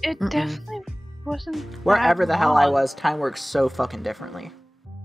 it Mm-mm. definitely wasn't. Wherever that the hell I was, time works so fucking differently.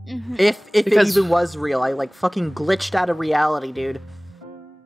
Mhm. If if Because- it even was real, I like fucking glitched out of reality, dude.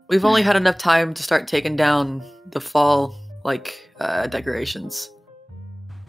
We've only had enough time to start taking down the fall like uh, decorations.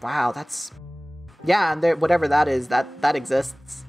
Wow, that's yeah, and there whatever that is, that that exists.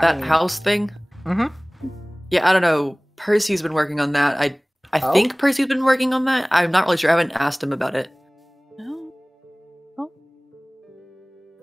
That house thing. Mhm. Yeah, I don't know. Percy's been working on that. I I Oh? think Percy's been working on that. I'm not really sure. I haven't asked him about it. No.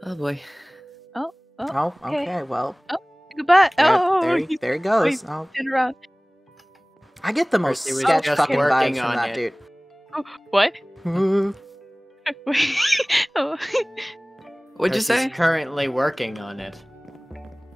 Oh boy. Oh, okay. okay, well, Oh. Goodbye. there, oh, there, he, there he goes. Oh, turn around. I get the most sketch fucking vibes from that it. dude. What? Wait. oh. What'd you Percy's say? Currently working on it.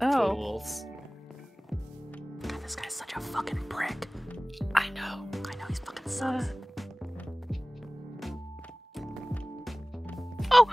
oh. Fools. God, this guy's such a fucking prick. I know. I know he's fucking sucks. Oh.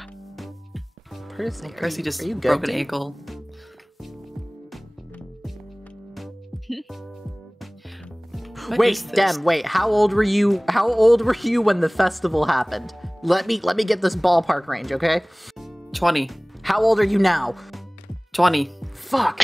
Percy, are Percy you- just you broke an dude? ankle. What Wait, is? Dem, wait. How old were you? How old were you when the festival happened? Let me let me get this ballpark range, okay? 20. How old are you now? 20. Fuck.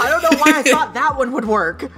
I don't know why I thought that one would work.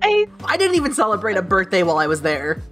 I. I didn't even celebrate a birthday while I was there.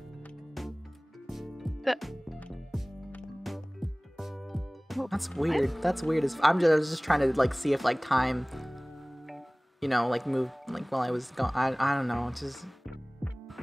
That- That's weird. That's weird. As I'm just, I was just trying to like see if like time, you know, like move like while I was gone. I I don't know. Just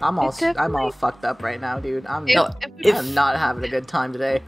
I'm all It I'm all fucked up right now, dude. I'm If, No, if, I'm not having a good time today.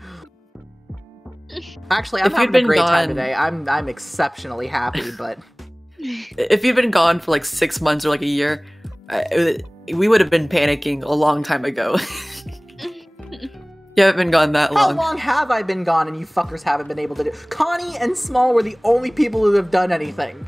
Actually, I'm If you'd having a been great time today. I'm I'm exceptionally happy, but If you'd been gone for like six months or like a year, I, uh, we would have been panicking a long time ago. you haven't been gone that long. how long. long have I been gone and you fuckers haven't been able to do? Connie and Small were the only people who have done anything.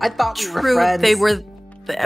I thought we were True, friends. they were Th-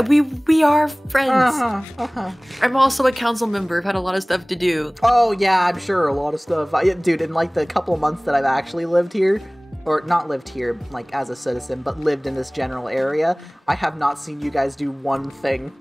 We we are friends. Uh-huh, uh-huh. I'm also a council member. I've had a lot of stuff to do. Oh yeah, I'm sure a lot of stuff. I, dude, in like the couple of months that I've actually lived here, or not lived here like as a citizen, but lived in this general area, I have not seen you guys do one thing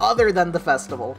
other than the festival.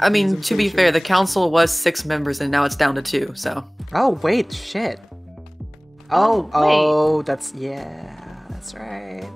I mean, to be fair, the council was six members and now it's down to two. So Oh wait, shit. Oh, Oh, wait. oh, that's yeah, that's right.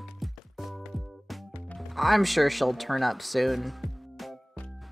I'm sure she'll turn up soon.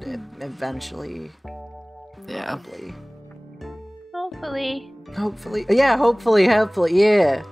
E- Eventually, yeah. probably. Hopefully. Hopefully, yeah, hopefully, hopefully, yeah.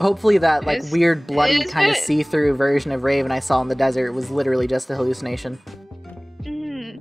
Hopefully that like Is- weird bloody kind of see-through version of Raven I saw in the desert was literally just a hallucination. Mm.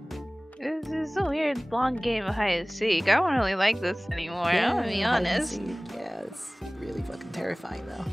This is a weird long game of hide and seek. I don't really like this anymore. I'm gonna be honest. Yeah, it's really fucking terrifying though.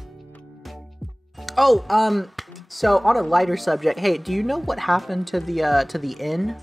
Oh, um, so on a lighter subject, hey, do you know what happened to the uh to the inn,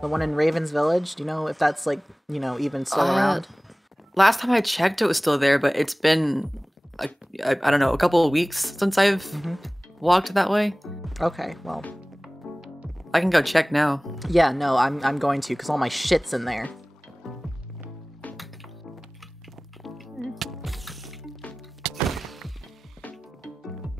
the one in Raven's Village? Do you know if that's like you know even still Uh, around? Last time I checked, it was still there, but it's been, I, I, I don't know, a couple of weeks since I've Mhm. walked that way. Okay, well, I can go check now. yeah, no, I'm I'm going to because all my shit's in there.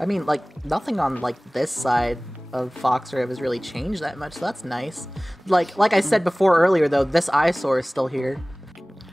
I mean, like nothing on like this side of FoxGrove has really changed that much. So that's nice. Like like I said before earlier, though, this eyesore is still here.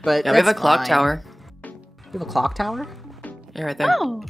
But Yeah, we have a clock fine. tower. We have a clock tower. Yeah, right there. Oh.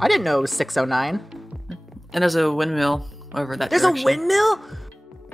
I didn't know it was 609. And there's a windmill over that There's direction. a windmill.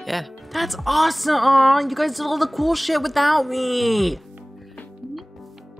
Yeah. That's awesome! Aw, you guys did all the cool shit without me!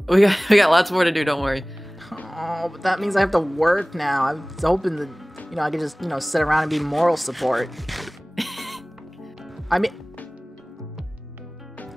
We got we got lots more to do, don't worry. Oh, but that means I have to work now. I was hoping that, you know, I could just, you know, sit around and be moral support. I mean...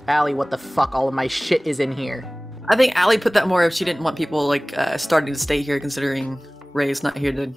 Allie, what the fuck? All of my shit is in here. I think Allie put that more if she didn't want people like uh, starting to stay here considering Ray's not here to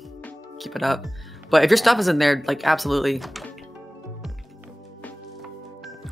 keep it up. But if your stuff is in there, like absolutely.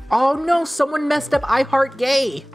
Oh no, someone messed up I Heart Gay!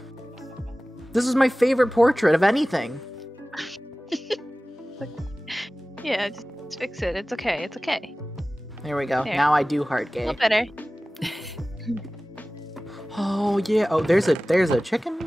This is my favorite portrait of anything. Yeah, just, just fix it. It's okay. It's okay. There we go. There. Now I do Heart A Gay. little better. Oh yeah. Oh, there's a there's a chicken.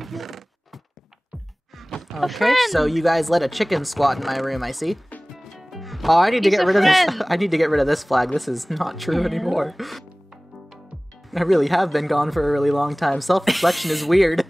Okay, friend. so you guys let a chicken squat in my room. I see. Oh, I need to get a rid of this. I need to get rid of this flag. This is not true Yeah. anymore. I really have been gone for a really long time. Self-reflection is weird.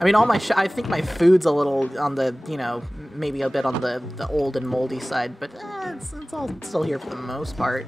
I mean, all my sh- I think my food's a little on the, you know, maybe a bit on the the old and moldy side, but eh, it's, it's all still here for the most part.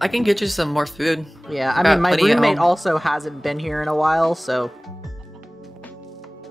I can get you some more food. Yeah, I Got mean, my roommate also hasn't been here in a while, so.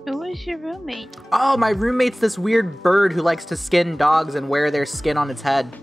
Who is your roommate? Oh, my roommate's this weird bird who likes to skin dogs and wear their skin on its head.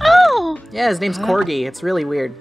Oh! Yeah, his name's Corgi. It's really weird.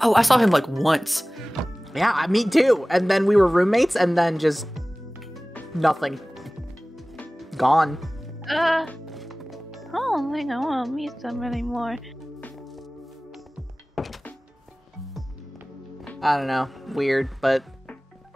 Oh, I saw him like once. Yeah, me too. And then we were roommates, and then just nothing. Gone. Uh. I don't think I want to meet them anymore. I don't know. Weird, but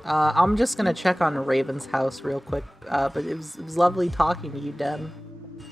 uh, I'm just gonna check on Raven's house real quick. Uh, but it was, it was lovely talking to you, Dem.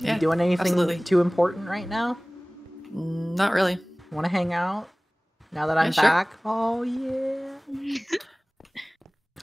Yeah, you doing anything absolutely. too important right now? Not really. Want to hang out? Now that I'm Yeah, sure. back? Oh, yeah.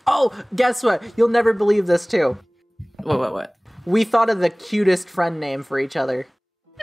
oh, guess what? You'll never believe this, too. What? What? What? We thought of the cutest friend name for each other.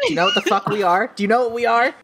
Do you know what the fuck we are? Do you know what we are?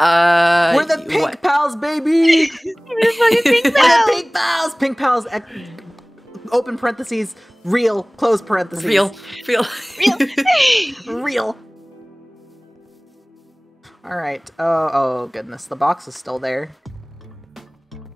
Uh, We're the Pink what? Pals, baby! You're fucking pink We're the pal! Pink Pals! Pink Pals, open parentheses, real, close parentheses. Real, real, Real. Real. Alright. Oh, oh, goodness. The box is still there.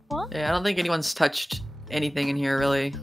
What? Yeah, I don't think anyone's touched anything in here really.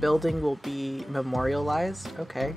Building will be memorialized. Okay.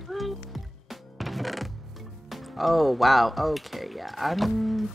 Oh wow. Okay, yeah. I'm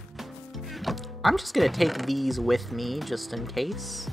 I'm just gonna take these with me just in case.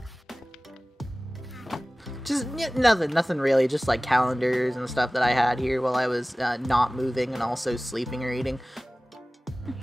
Just nothing, nothing really. Just like calendars and stuff that I had here while I was uh, not moving and also sleeping or eating.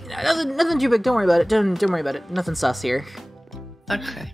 Nothing, nothing too big. Don't worry about it. Don't, don't worry about it. Nothing sus here. Okay.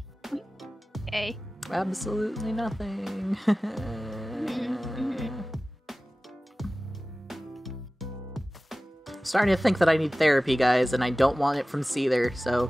Okay. Absolutely nothing. Starting to think that I need therapy, guys, and I don't want it from Seether, so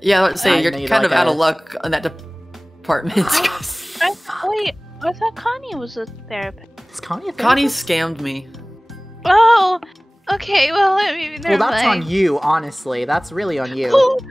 Yeah, let's say I you're need, kind like, of out a- of luck on that department. I, wait, I thought Connie was a therapist. is Connie a Connie scammed me. Oh, okay. Well, I mean, Well, that's mind. on you, honestly. That's really on you.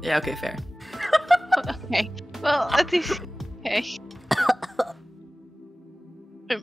Yeah, okay, fair. okay. Well, at least okay.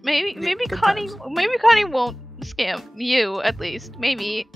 maybe maybe good Connie times. maybe Connie won't scam you at least. Maybe.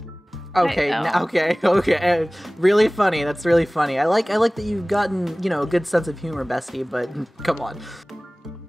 Okay, I n- know. okay, okay. uh, Really funny. That's really funny. I like I like that you've gotten, you know, a good sense of humor, bestie, but come on.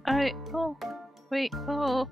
I oh wait oh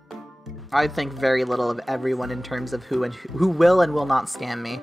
I think very little of everyone in terms of who and who, who will and will not scam me.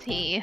T.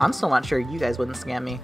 I'm still not sure you guys wouldn't scam me.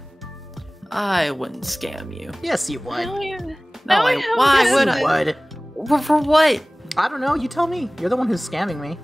I wouldn't scam you. Yes, you would. Now I- No, I I, why would you I? would. For, for what? I don't know. You tell me. You're the one who's scamming me.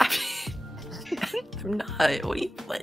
I mean, I'm not. What do you what?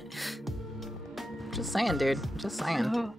Just saying, dude. Just saying. oh,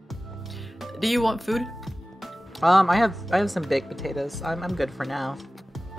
Do you want food? Um, I have I have some baked potatoes. I'm I'm good for now.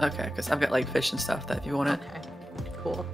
Okay, because I've got like fish and stuff that if you want it. Okay, cool.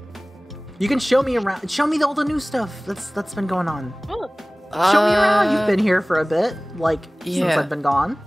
You can show me around. Show me all the new stuff that's that's been going on. oh, Show me around. You've Uh, been here for a bit, like since. I've been gone.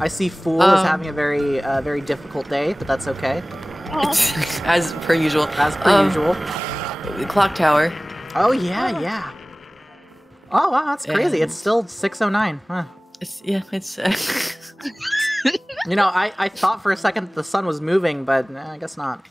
I see Fool is Um, having a very uh, very difficult day, but that's okay, oh. as per usual. as per Um, usual. The clock tower. Oh yeah, yeah. Oh wow, that's crazy. And- It's still 6:09. Huh. It's yeah. It's. Uh, You know, I I thought for a second that the sun was moving, but nah, I guess not.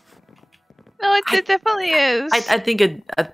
No, it, it definitely is. I, I think it. Uh,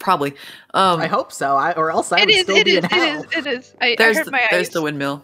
probably. Um. I hope so. I or else I it would is. still It be is. in It hell. is. It is. I, I there's hurt the, my there's the windmill.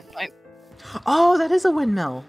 Oh, that is a windmill.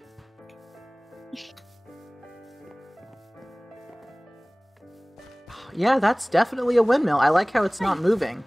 Yeah, that's definitely a windmill. I like how it's not moving.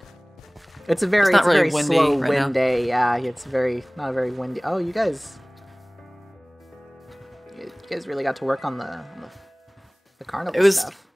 It's a very, not it's, really very windy slow right now. wind day. Yeah, it's very not very windy. Oh, you guys, you guys really got to work on the on the, the carnival It was- stuff.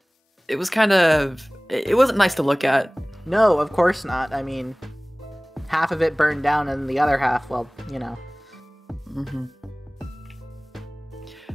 It was kind of. It, wasn't nice to look at. No, of course not. I mean, half of it burned down, and the other half, well, you know. hmm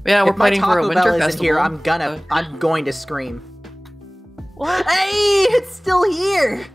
Yeah, we're if planning for a winter Bell festival. here, I'm gonna, Uh, I'm going to scream. What? Hey, it's still here!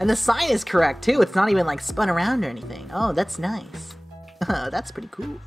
And the sign is correct too. It's not even like spun around or anything. Oh, that's nice. that's pretty cool.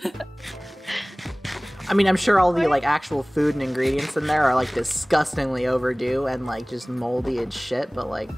I mean, I'm sure all the like actual food and ingredients in there are like disgustingly overdue and like just moldy and shit. But like,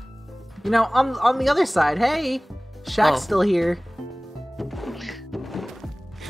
you know, on on the other side, hey, Shaq's Oh. still here.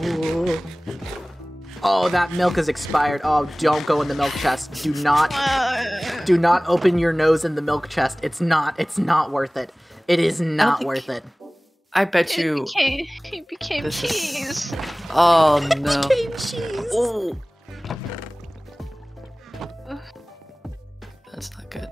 Ooh. Oh, that milk is expired. Oh, don't go in the milk chest. Do not do not open your nose in the milk chest. It's not. It's not worth it. It is not worth it. I bet it you. became, he became This is- Oh no. Cane cheese. Oh. That's not good.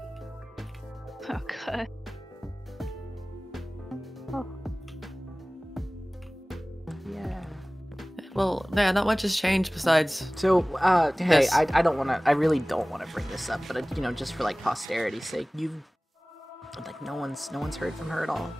Oh god. Oh, Yeah. Well, yeah, not much has changed besides. So, uh, hey, Yes. I, I don't want to. I really don't want to bring this up, but uh, you know, just for like posterity's sake, you like no one's no one's heard from her at all.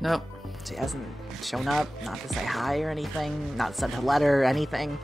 Nope. She hasn't shown up, not to say hi or anything, not sent a letter or anything.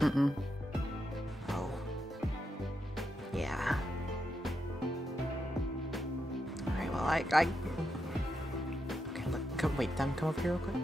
Mm-mm. Oh. Yeah. Alright, well, I. I... Okay, look, come, wait, Dem, come over here real quick.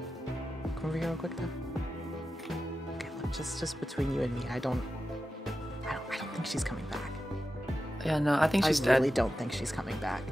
Come over here real quick, Dem. Okay, look, just, just between you and me, I don't. I don't, I don't think she's coming back. Yeah, no, I think she's I she's really don't think she's coming back.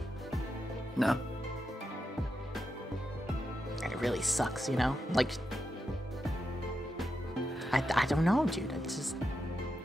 No. Really sucks, you know? Like. I, I don't know, dude. It's just.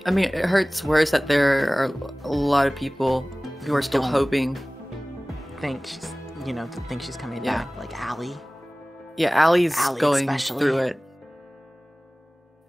I mean, it hurts worse that there are a lot of people who are still hoping. think she's, you know, think she's coming Yeah. back. Like Allie. Yeah, Allie's Allie going especially. through it.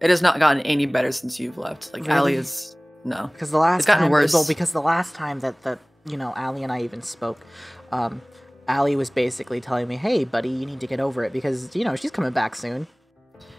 It has not gotten any better since you've left. Like Allie is no. Because the last It's gotten time, worse. well, because the last time that that you know Allie and I even spoke, um, Allie was basically telling me, "Hey, buddy, you need to get over it because you know she's coming back soon."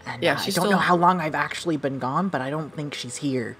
And Yeah, uh, I don't know how long I've actually been gone, but I don't think she's here.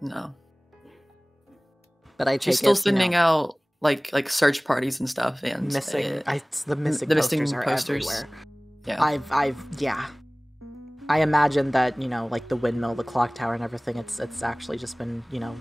No. But I She's still it, you sending know, out like like search parties and stuff and missing. uh, I, the missing the posters missing are posters. everywhere. yeah. I've, I've, yeah. I imagine that you know, like the windmill, the clock tower, and everything. It's, it's actually just been you know,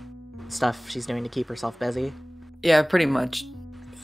stuff she's doing to keep herself busy. yeah, pretty much.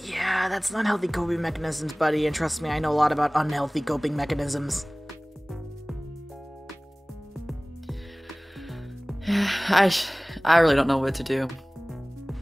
Yeah, that's unhealthy coping mechanisms, buddy. And trust me, I know a lot about unhealthy coping mechanisms. I I really don't know what to do.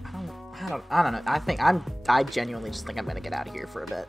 I don't, I don't, I don't know. I think I'm, I genuinely just think I'm gonna get out of here for a bit.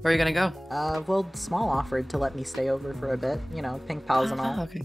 Where are you gonna go? Uh, well, Small offered to let me stay over for a bit. You know, pink pals and Oh, all. okay.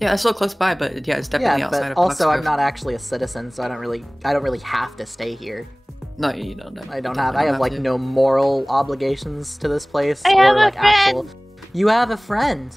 Yeah, it's still close by, but yeah, it's definitely Yeah, outside but of also I'm not actually a citizen, so I don't really, I don't really have to stay here. No, you don't. I don't have, I have like to. no moral obligations to this place I or have a like actual. You have a friend.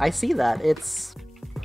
I see that. It's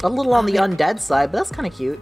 a little on the undead side, but that's kind of cute.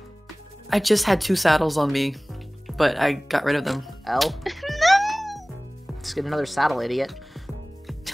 I just had two saddles on me, but I got rid of them. L. no. Just get another saddle, idiot.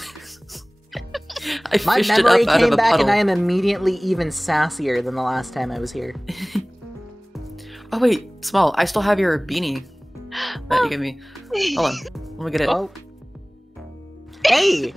I My fished it memory up out of came a back, puddle. and I am immediately even sassier than the last time I was here. Oh wait, small. I still have your beanie that you oh. gave me. Hold on, let me get it. Oh. Hey.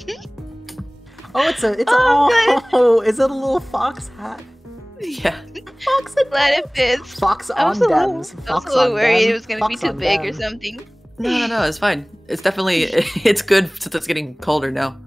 Oh, it's a, it's Oh, a, oh, is it a little fox hat? Yeah. Fox and Glad it fits. Fox I on was a little, dems. I was Fox a little worried dem, it was gonna be too on big or something. No, no, no. It's fine. It's definitely it's good since it's getting colder now.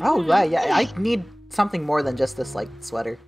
Oh, right, yeah. I need something more than just this like sweater.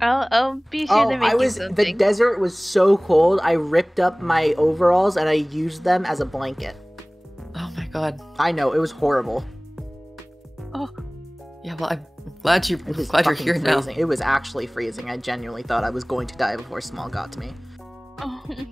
I'll, I'll be sure Oh, to make I was you the desert was so cold. I ripped up my overalls and I used them as a blanket. Oh my god. I know it was horrible. Oh. Yeah. Well, I'm glad you. It I'm glad you're fucking here now. It was actually freezing. I genuinely thought I was going to die before Small got to me. Oh.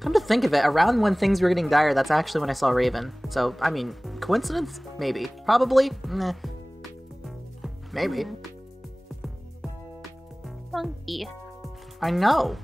Come to think of it, around when things were getting dire, that's actually when I saw Raven. So, I mean, coincidence? Maybe. Probably? Meh. Maybe. Mm-hmm. Funky. I know.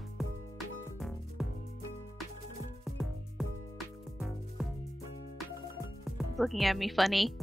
Looking at me funny.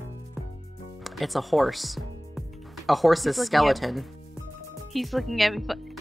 It's a horse. A horse's He's looking at- skeleton. He's looking at me fun-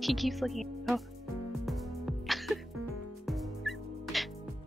He keeps looking at Oh.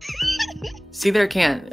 See, there can't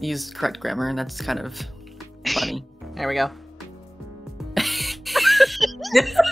use correct grammar, and that's kind of funny. There we go.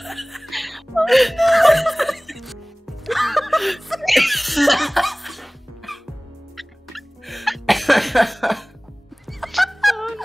Oh,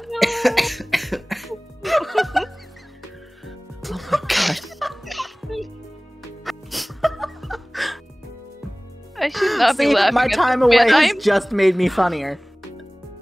I should not be laughing. my at time this away man. has I'm, just made me funnier.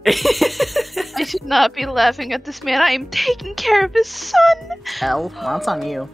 I should not be laughing at this man. I am taking care of his son. L, well, that's on you.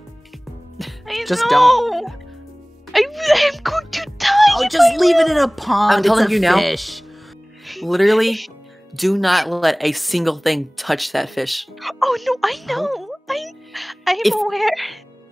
I Just know. don't. I, I am going to die. Oh, just I leave live. it in a pond. I'm it's telling a you now. fish. Literally, do not let a single thing touch that fish. Oh no, I know. I, I am If- aware.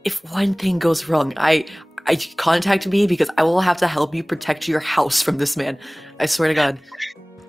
If one thing goes wrong, I, I contact me because I will have to help you protect your house from this man. I swear to God.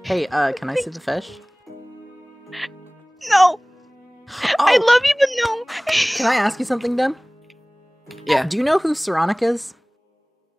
Hey, uh, can I see the fish? No, I Oh, love you, but no. can I ask you something, Dem? Yeah. Do you know who Saronic is?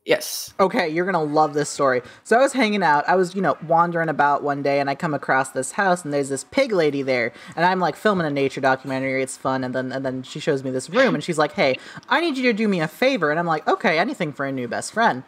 Yes. Okay, you're gonna love this story. So I was hanging out, I was, you know, wandering about one day, and I come across this house, and there's this pig lady there, and I'm like filming a nature documentary. It's fun, and then and then she shows me this room, and she's like, "Hey, I need you to do me a favor," and I'm like, "Okay, anything for a new best friend."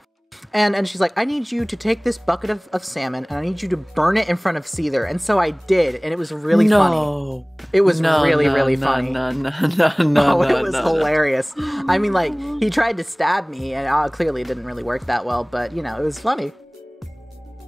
And and she's like, I need you to take this bucket of, of salmon and I need you to burn it in front of Seether. And so I did, and it was really funny. no. It was no, really, no, really no, funny. No, no, no, no, oh, no, it was hilarious. I mean, like he tried to stab me, and uh, clearly it didn't really work that well. But you know, it was funny.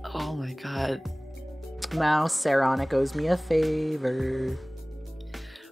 Oh my god. Now Saronic owes me a favor.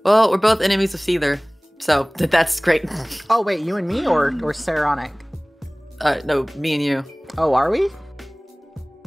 Well, we're both enemies of Seether, so th- that's great. Oh wait, you and me, or or Saronic? Uh, no, me and you. Oh, are we?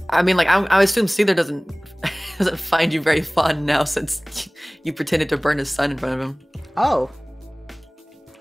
I mean, like, I, I assume Seether doesn't doesn't find you very fun now since you pretended to burn his son in front of him. Oh.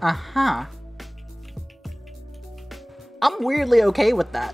Uh huh. I'm weirdly okay with that.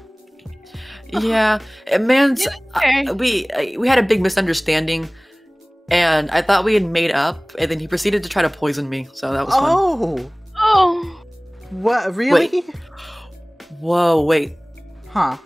Yeah, man's. Okay. uh, we uh, we had a big misunderstanding, and I thought we had made up, and then he proceeded to try to poison me. So that was fun. Oh, Oh, what? Really? Whoa, wait. Huh?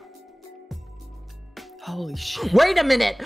Holy shit. Wait a minute!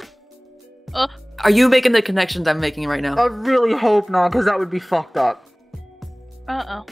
Are you making the connections I'm making right now? I really hope not, because that would be fucked up. Uh oh.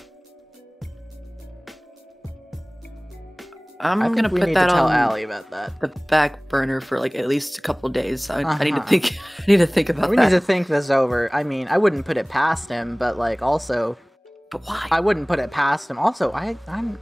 I'm I gonna think we put need that to tell on Allie about that. the back burner for like at least a couple days. I, I need to Uh-huh. think. I need to think about We that. need to think this over. I mean, I wouldn't put it past him, but like also, But why? I wouldn't put it past him. Also, I I'm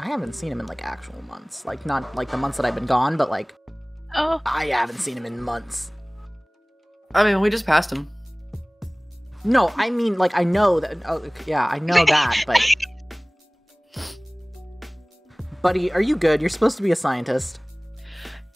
I haven't seen him in like actual months. Like not like the months that I've been gone, but like Oh, I haven't seen him in months. I mean, we just passed him. No, I mean like I know that. Oh, yeah, I know that, but. Buddy, are you good? You're supposed to be a scientist.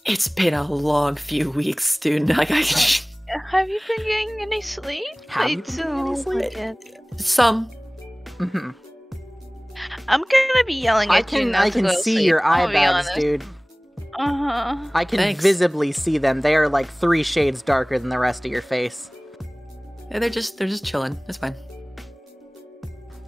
It's been a long few weeks, dude. Like I can have you been getting any sleep? Have I you been getting any do sleep? forget. some. hmm I'm gonna be yelling I at you can not I to can go to see sleep, your eye I'll be bags, dude. Uh-huh. I can Thanks. visibly see them. They are like three shades darker than the rest of your face. Yeah, they're just they're just chilling. It's fine.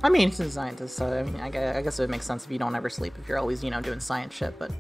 I mean, he's a scientist, so I mean, I guess, I guess it would make sense if you don't ever sleep if you're always, you know, doing science shit. But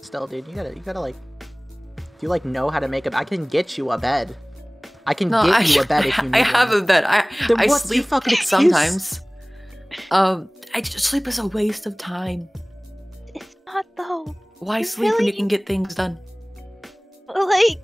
still, dude, you gotta, you gotta like, if you like know how to make a, I can get you a bed. I can No, get I, you a bed if you need I have one. a bed. I Then I what's sleep fucking excuse? sometimes. Um, I just sleep is a waste of time. It's not though. Why You sleep when you can get things done? Like.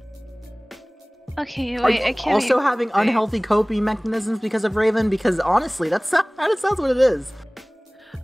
Okay, Are wait. you I can't. also even- having unhealthy coping mechanisms because of Raven? Because honestly, that's that sounds what it is.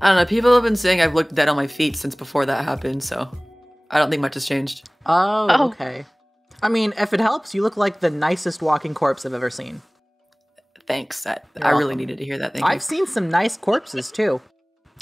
I don't know. People have been saying I've looked dead on my feet since before that happened, so I don't think much has changed. Oh, Oh. okay. I mean, if it helps, you look like the nicest walking corpse I've ever seen. Thanks. That You're I really needed to hear that. Thank I've you. seen some nice corpses too.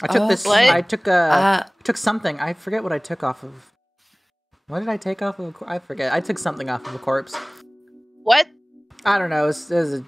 I took Oh, this. What? I took a Uh, took something. I forget what I took off of. What did I take off of? A cor- I forget. I took something off of a corpse. What? I don't know. It was, it was a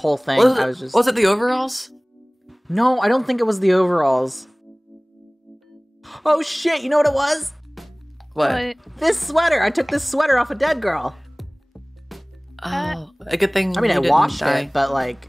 whole thing. was, it, I was just. was it the overalls? No, I don't think it was the overalls. Oh shit! You know what it was? What? This sweater. I took this sweater off a dead girl. Oh, a good thing. I mean, you I didn't washed die. it, but like.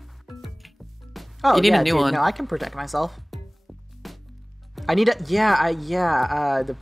Oh You need a new dude, one. No, I can protect myself. I need a yeah, I yeah. Uh, the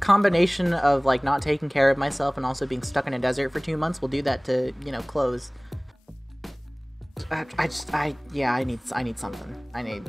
combination of like not taking care of myself and also being stuck in a desert for two months will do that to you know clothes. I, I just I yeah I need I need something. I need.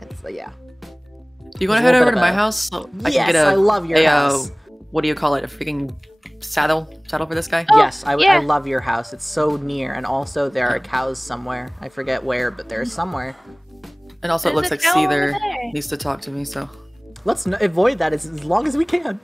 It's uh, yeah. Do you want to There's head over to my a- house? So I yes, can get a, I love your a, uh, house. what do you call it? A freaking saddle? Saddle for this guy? Oh, yes, I, I love your house. It's so near, and also there are cows somewhere. I forget where, but there's somewhere. And also, it looks like cow Seether there. needs to talk to me. So Let's n- avoid that as, as long as we can.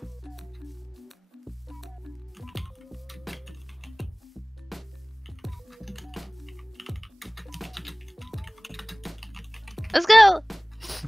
Let's go.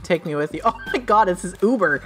Take me with you. Oh my god, this is Uber.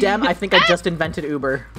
Damn, I think I just invented Uber.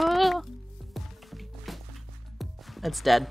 Oh. It's dead.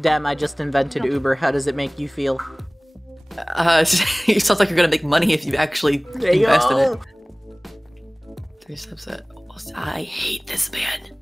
Damn, I just invented Uber. How does it make you feel? uh, it sounds like you're gonna make money if you actually There you invest in it. Three steps at. I hate this man.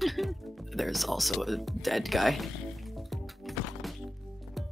There's also a dead guy.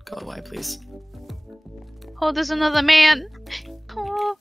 Go away, please. Oh, there's another man. Oh.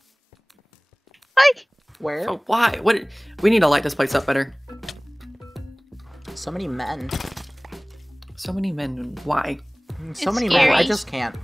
Hi. Where? Oh, why? What? We need to light this place up better. So many men. So many men. Why? So It's many men. I just can't.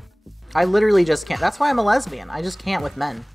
I literally just can't. That's why I'm a lesbian. I just can't with men.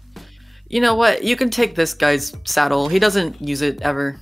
You know what? You can take this guy's saddle. He doesn't use it ever.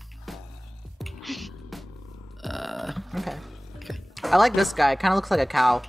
Uh, Okay. okay. I like this guy. Kind of looks like a cow.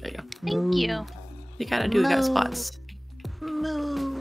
There you go. Thank you. You gotta do got spots. Moo.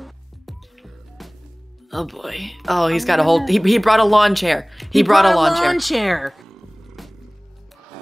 Oh boy. Oh, he's got a whole. He, he brought a lawn chair. He, brought, a lawn, chair. chair.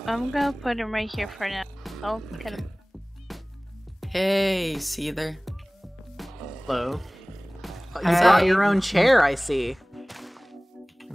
I'm gonna put him right here for now. Oh, I'll get Okay. him. Hey, Seether. Hello. You brought your own chair, I see.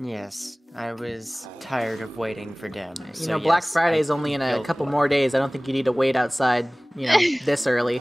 Yes, I was tired of waiting for Dem. You so know, Black yes, Friday's I only in a couple one. more days. I don't think you need to wait outside, you know, this early.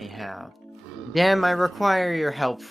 Yeah. Dem, I require your help.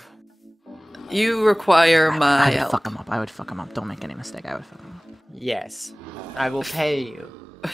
You require my I my would help. fuck him up. I would fuck him up. Don't make any mistake. I would fuck him up. Yes, I will pay you.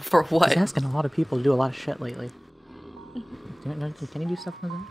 For what? He's asking a lot of people to do a lot of shit lately. Can you- do stuff like that?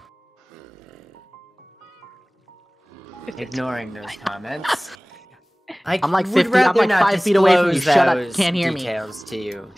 Ignoring those comments. I I'm like 50 I'm like five feet away from you. Shut up. Can't hear me. Details to you.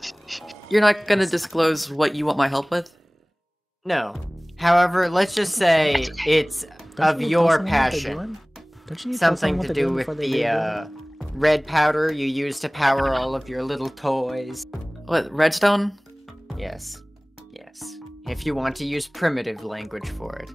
You're not gonna disclose what you want my help with? No. However, let's just say it's Don't of you need to tell your someone what they're passion. Don't you need Something to do with the uh, red powder you use to power all of your little toys. What, redstone? Yes. Yes. If you want to use primitive language for it.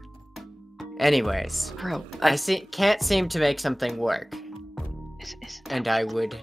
Anyways, Bro, I I, see- can't seem to make something work, Is, is, and I would.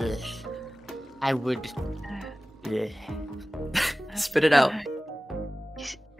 Ugh. I would. Ugh. spit it out.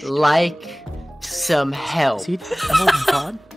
is, Like some help. See? Oh my god.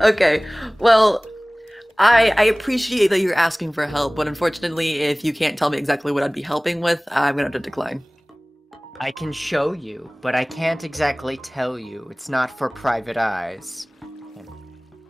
Okay, well, I I appreciate that you're asking for help, but unfortunately, if you can't tell me exactly what I'd be helping with, I'm gonna have to decline. I can show you, but I can't exactly tell you. It's not for private eyes.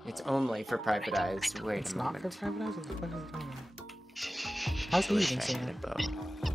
It's only for private eyes. Wait It's a not moment. for private eyes. What the fuck is? How's he Wish even I saying had a that?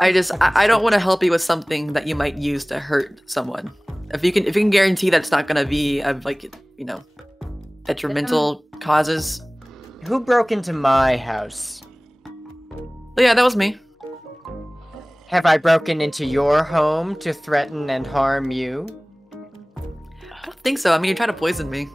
I just I, I don't want to help you with something that you might use to hurt someone. If you can if you can guarantee that's not gonna be of like you know detrimental causes. Who broke into my house? But yeah, that was me. Have I broken into your home to threaten and harm you? I don't think so. I mean, you're trying to poison me.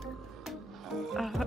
uh,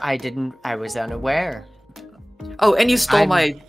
I didn't. I was unaware. Oh, and you stole I'm- my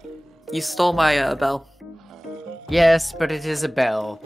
you stole my uh, bell. Yes, but it is a bell.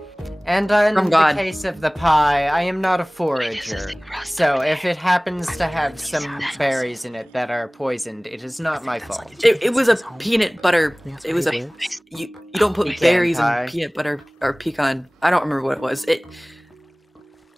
And in From the God. case of the pie, I am not a forager. So if it happens to have some berries in it that are poisoned, it is not my fault. It, it was a peanut butter. It was a you. You don't put Pecan berries pie. in peanut butter or pecan. I don't remember what it was. It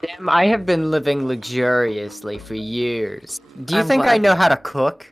Damn, I have been living luxuriously for years. Do you I'm think I know how to cook?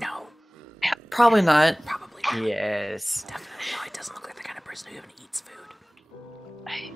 No, probably not. probably not. Yes. Definitely no. It doesn't person who even eats food. I,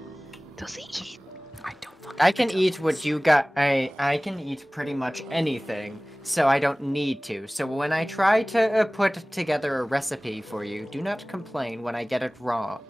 does he eat? I don't fucking. I can eat what you got. I I can eat pretty much anything, so I don't need to. So when I try to uh, put together a recipe for you, do not complain when I get it wrong.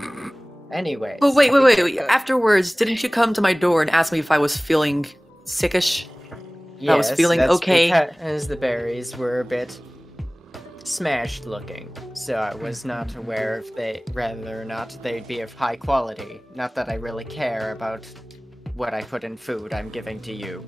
Anyway. But wait, wait, wait, wait. Afterwards, didn't you come to my door and ask me if I was feeling sickish? I was feeling okay. As the berries were a bit smashed looking, so I was mm-hmm. not aware if they, whether or not they'd be of high quality. Not that I really care about what I put in food I'm giving to you.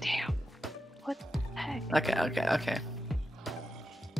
Damn. What the heck? Okay, okay, okay.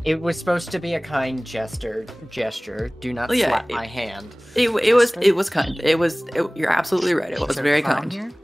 It was supposed to be a kind gesture. Gesture. Do not Oh, yeah, slap it- my hand. It, it was it was kind. It was it, you're absolutely right. It was there very clown kind. Here? Is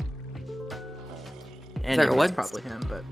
there a Anyway, what? Probably him, but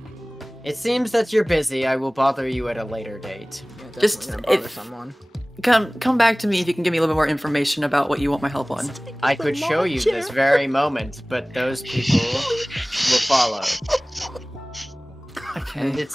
It seems that you're busy. I will bother you at a later date. yeah, Just bother if- someone. Come come back to me if you can give me a little bit more information about what you want my help on. I could show you this very moment, but those people will follow. And Okay. it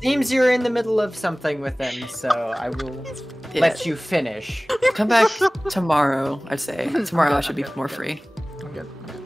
seems you're in the middle of something with them, so I will Yeah. let you finish. Come back tomorrow. I'd say tomorrow I Okay, should be okay, more okay. free. I'm good. I'm good.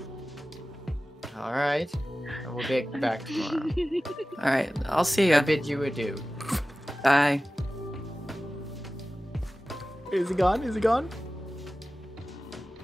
All right. I will be back tomorrow. All right. I'll see you. I bid you adieu. Bye. Is he gone? Is he gone?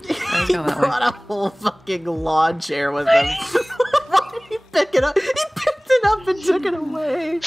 he's he going that way. brought a whole fucking lawn chair with him. Why did he pick it up? He picked it up and took it away.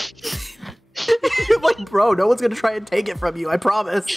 like, bro, no one's gonna try and take it from you. I promise.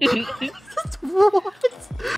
what?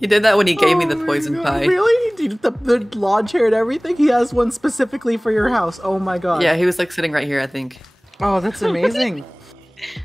He did that when he gave me the Oh poison God, pie. Really? Dude, the, the lawn chair and everything? He has one specifically for your house. Oh my god. Yeah, he was like sitting right here. I think. Oh, that's amazing.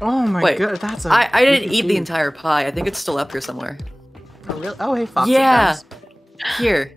oh my Wait, god, that's a I I didn't creepy eat the entire pie. I think it's still up here somewhere. Oh, really? Oh, hey, Fox. Yeah. Here.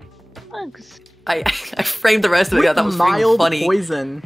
Bugs. I I framed the rest of it. I With that was freaking mild funny. poison.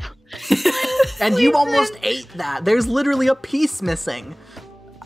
and you almost ate that. There's literally a piece missing.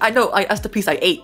I know. I, that's the piece I ate.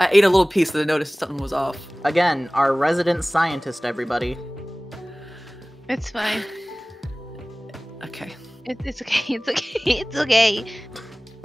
I ate a little piece and I noticed something was off. Again, our resident scientist, everybody. It's fine. Okay. It, it's okay. It's okay. It's okay.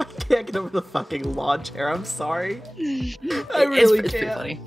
I can't get over the fucking lawn chair. I'm sorry. I really it's, it's pretty can't. funny.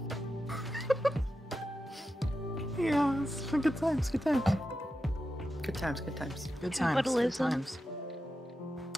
Yeah, it's good times. Good times. Good times. Good times. Good times. Good Capitalism. times.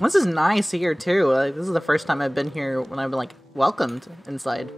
This is nice here too. Like this is the first time I've been here when I've been like welcomed inside.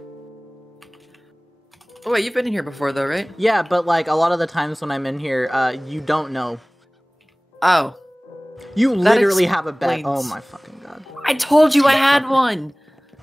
Oh wait, you've been in here before though, right? Yeah, but like a lot of the times when I'm in here, uh, you don't know. Oh. You That literally have a bed. Oh my fucking god. I told you I had one.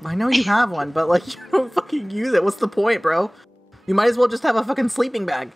I know you have one, but like you don't fucking use it. What's the point, bro? You might as well just have a fucking sleeping bag.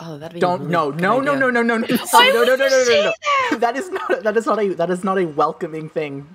Oh, that'd be Don't really no no no no no no no Why no no no no no no no. that? That is not that is not a that is not a welcoming thing.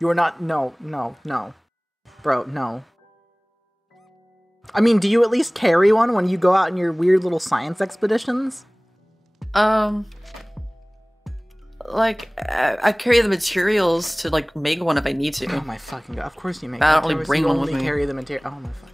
You are not no no no, bro no. I mean, do you at least carry one when you go out on your weird little science expeditions? Um, like I, I carry the materials to like make one if I need to. Oh my fucking god! Of course you make. I don't that. really Of course bring you one only with me. carry the material. Oh my fucking god!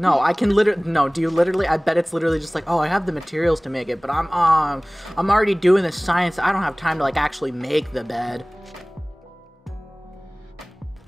No, I can literally. No, do you literally? I bet it's literally just like, oh, I have the materials to make it, but I'm um, I'm already doing the science. I don't have time to like actually make the bed.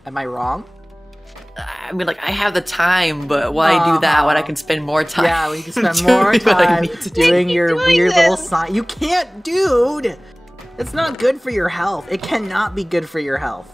Am I wrong? I mean, like I have the time, but why do that when I Uh-huh. can spend more time? Yeah, we can spend more time need doing your doing weird little science. You can't, dude. It's not good for your health. It cannot be good for your health.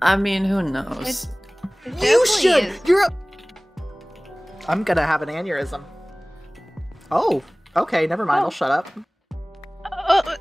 I mean, who knows? You should. is. You're. A... I'm gonna have an aneurysm. Oh, okay. Never mind. Oh. I'll shut up. Uh,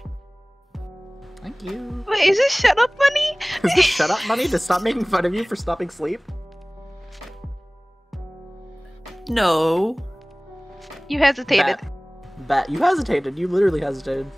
Thank you. wait, is this shut up money? Is this shut up money to stop making fun of you for stopping sleep? No. You hesitated. Bet. Bet. You hesitated. You literally hesitated.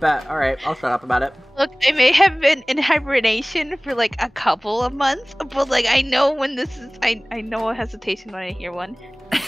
Bet. All right. I'll shut up about it. Look, I may have been in hibernation for like a couple of months, but like I know when this is. I I know a hesitation when I hear one.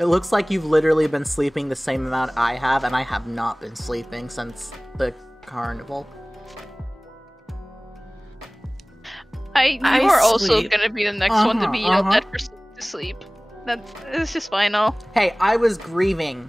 It looks like you've literally been sleeping the same amount I have, and I have not been sleeping since the carnival. I you I are also gonna be the next one to Uh-huh, be yelled uh-huh. at for to sleep. That it's just final. Hey, I was grieving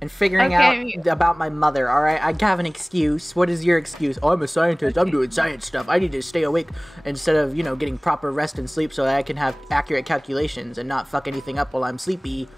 and figuring Okay. out about my mother, alright? I have an excuse. What is your excuse? Oh, I'm a scientist. I'm doing science stuff. I need to stay awake instead of, you know, getting proper rest and sleep so that I can have accurate calculations and not fuck anything up while I'm sleepy.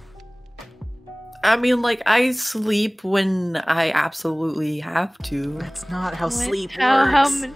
I mean, like I sleep when I absolutely have to. That's not how What- sleep how, works. How many,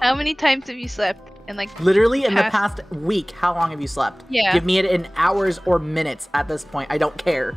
how many times have you slept? And like, Literally, in the past- past week, how long have you slept? Yeah. Give me it in hours or minutes at this point. I don't care.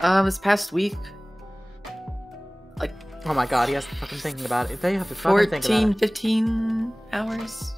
Um, this past week, like Oh my god, he has to fucking thinking about it. They have to fucking think about 14, it. 15 hours.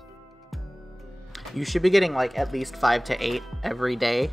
You should be getting like at least five to eight every day.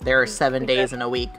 There are seven days in a week.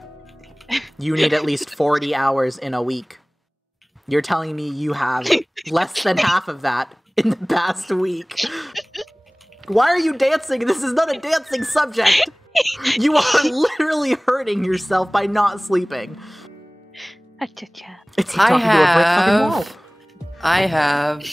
You need at least 40 hours in a week. You're telling me you have less than half of that in the past week. Why are you dancing? This is not a dancing subject. You are literally hurting yourself by not sleeping. Acha-cha. It's like I talking to a brick fucking have- wall. I have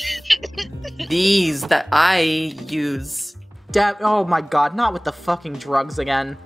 these that I use. Dad, oh my god, not with the fucking drugs again.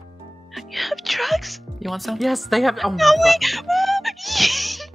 You have drugs? You want some? Yes, they have. Oh my No way! fucking-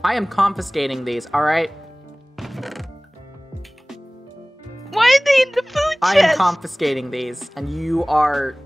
I am confiscating these, alright? Why are they in the food chest? I am confiscating these, and you are.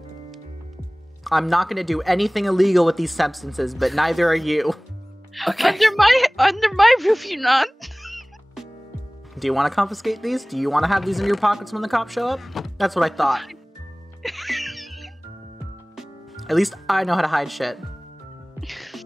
I'm not gonna do anything illegal with these substances, but neither are you. Okay. under my under my roof, you not? Do you want to confiscate these? Do you want to have these in your pockets when the cops show up? That's what I thought. At least I know how to hide shit. Why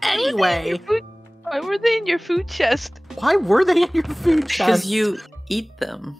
were Anyway, food- Why were they in your food chest? why were they in your food chest? Because you eat them.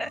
Uh,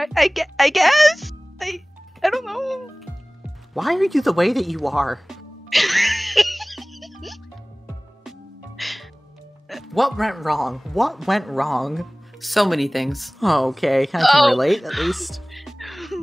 I I, I guess. I I don't know. Why are you the way that you are? What went wrong? What went wrong? So many things. Oh, okay, I can Oh. relate at least.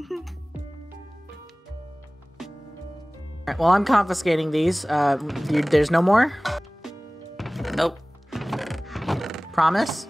Alright, well, I'm confiscating these. Uh, you, there's no more? Nope. Promise?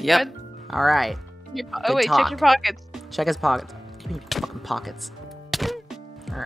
Yep. Alright, Your po- oh wait, talk. check your pockets. check his pockets. Give me your fucking pockets.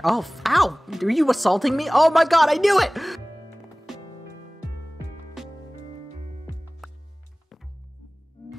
Oh, ow! Are you assaulting me? Oh my god, I knew it!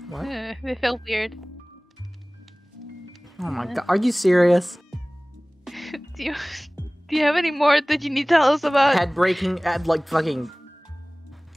What? Uh, they felt weird. Oh my god, are you serious? Do you do you have any more that you need to tell us about? Head breaking, head like fucking.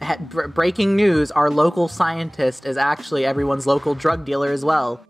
Head, br- breaking news: Our local scientist is actually everyone's local drug dealer as well.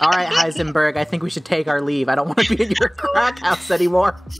All right, Heisenberg, I think we should take our leave. I don't want to be in your crack house anymore.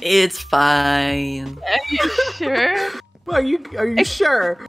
It's fine. Are you sure? Are you are you sure?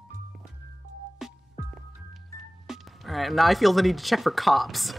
All right, now I feel the need to check for cops.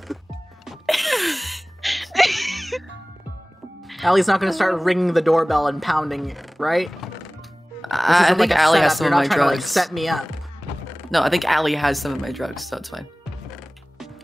Allie's not going to start ringing the doorbell and pounding, right? This I, I think like Allie has some You're of my trying to like drugs. set me up. No, I think Allie has some of my drugs, so it's fine.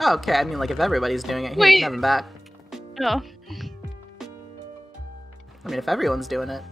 Oh, okay, I mean, like if everybody's doing it, here, Wait. you have him back. Oh, I mean, if everyone's doing it.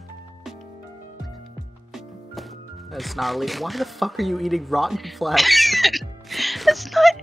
That's not illegal. Why the fuck are you eating rotten flesh? that's not.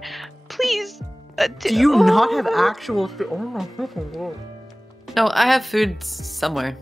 Please. Uh, Do you not have oh. actual food? Oh my fucking god. No, I have food somewhere.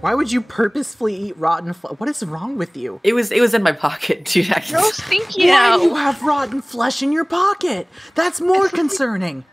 Why would you purposefully eat rotten flesh? What is wrong with you? It was it was in my pocket, dude. I You're all stinky Why do you have rotten flesh in your pocket? That's more concerning.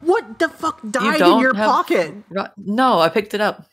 What the fuck died in your pocket? Ro- No, I picked it up.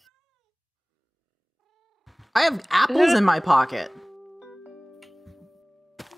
I have apples in my pocket.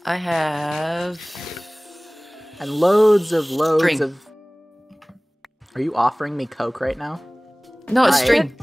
I have. And loads of loads String. of. Are you offering me Coke right now? No, it's I- string.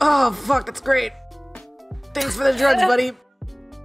Oh, fuck, that's great. Thanks for the drugs, buddy.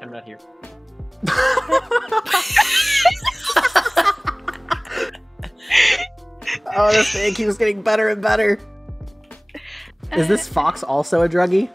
I'm not here. Oh, this thing keeps getting better and better. Is this uh, Fox also a druggie?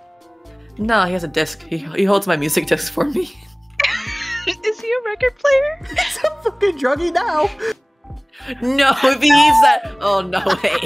No, he has a disc. He, he holds my music disc for me. Is he a record player? He's a fucking druggie now. No, if he eats that. Oh no! Hey,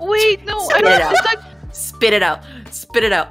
Wait, no, Spit it don't. out. It's like, spit it out. Spit it out.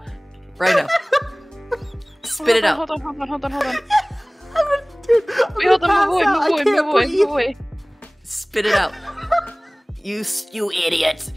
Right now. Spit it out. Hold on, hold on, hold on, hold on. I'm gonna, dude, I'm Wait, hold on, move away, pass out. move I away, can't move away, breathe. move away. Spit it out. You you idiot.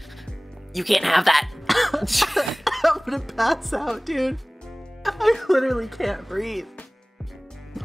You can't have that. I'm gonna pass out, dude. I literally can't breathe.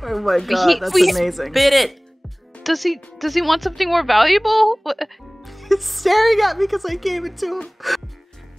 Oh my god, that's we- amazing. Spit it. Does he? Does he want something more valuable? What- He's staring at me because I gave it to him.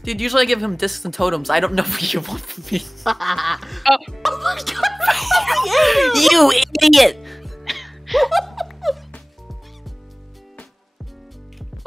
Dude, usually I give him discs and totems. I don't know what you want from me. Oh, Oh my god, you idiot.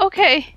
okay.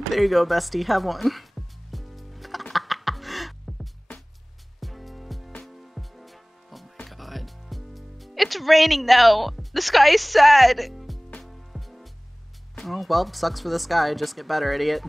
There you go, bestie. Have one. Oh my god. It's raining now. The sky is sad. Oh well, sucks for this guy. Just get better, idiot.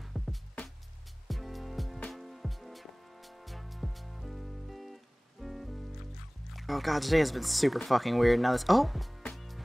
Oh god, today has been super fucking weird. Now this. Oh,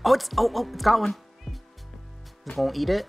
oh, it's oh oh, it's got one. It won't eat it.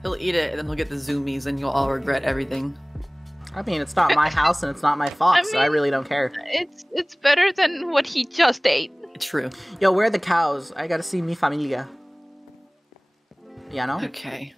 He'll eat it and then he'll get the zoomies and you'll all regret everything. I mean, it's not my house and it's not my fault, I so I really don't care. It's it's better than what he just ate. True. Yo, where are the cows? I gotta see mi familia. Yeah, no? Okay.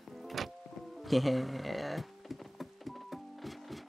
Yeah.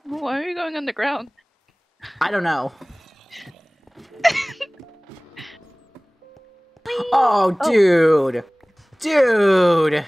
Why are you going underground? I don't know. Oh, oh, dude. Dude.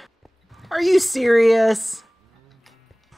Are you serious?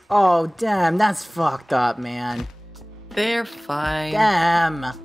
Oh, damn. That's fucked up, man. They're fine. Damn. Oh,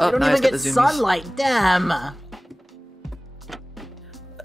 I don't now even get sunlight. Damn.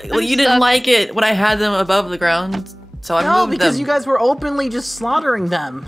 Well, you I'm didn't stuck. like it when I had them above the ground, so I No, moved because them. you guys were openly just slaughtering them.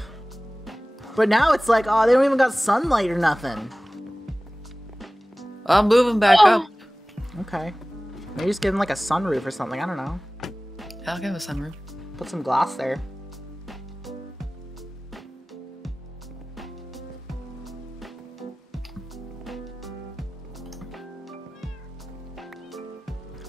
But now it's like, oh, they don't even got sunlight or nothing. I'll move them back Oh. up. Okay. Maybe just give them like a sunroof or something. I don't know. I'll give them a sunroof. Put some glass there.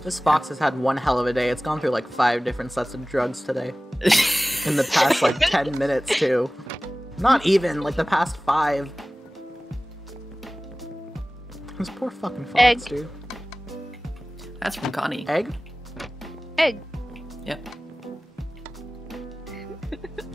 This fox has had one hell of a day. It's gone through like five different sets of drugs today. In the past like 10 minutes, too. Not even, like the past five. This poor fucking fox, Egg. dude. That's from Connie. Egg? Egg. Yep.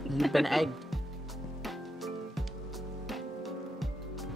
You've been egged.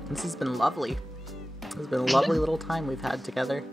This has been lovely. It's been a lovely little time we've had together.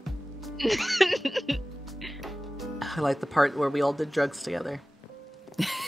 I like the part where we all did drugs together.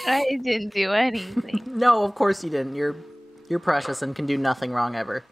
I didn't do anything. No, of course you didn't. You're you're precious and can do nothing wrong ever.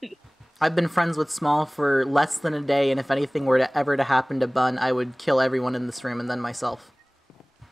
I've been friends with Small for less than a day, and if anything were to ever to happen to Bun, I would kill everyone in this room and then myself.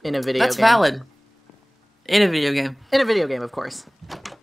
In a video That's game. valid. In a video game. In a video game, of course.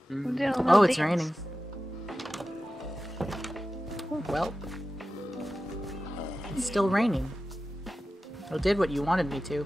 We did a Oh, it's dance. raining. Oh, well, it's still raining. I did what you wanted me to.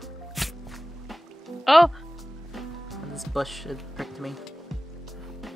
Oh, And this bush pricked me.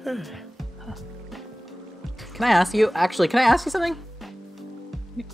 Can I ask you? Actually, can I ask you something?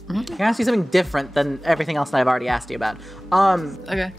Can I ask you something different than everything else that I've already asked you about? Um, Okay.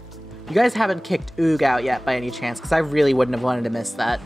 you guys haven't kicked Oog out yet by any chance? Because I really wouldn't have wanted to miss that.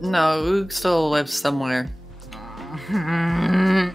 No, Oog still lives somewhere.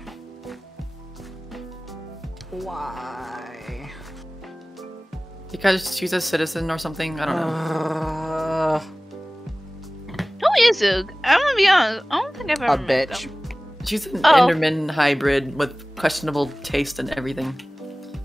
Because she's a citizen or something. I don't know. Uh, who is Oog? I'm gonna be honest. I don't think I've ever a met bitch. them. She's an Oh. Enderman hybrid with questionable taste and everything.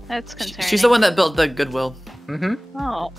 That's Sh- concerning. She's the one that built the Goodwill. Mm-hmm. Oh,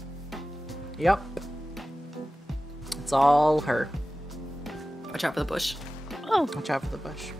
Yep. It's all her. Watch out for the bush. oh, Watch out for the bush.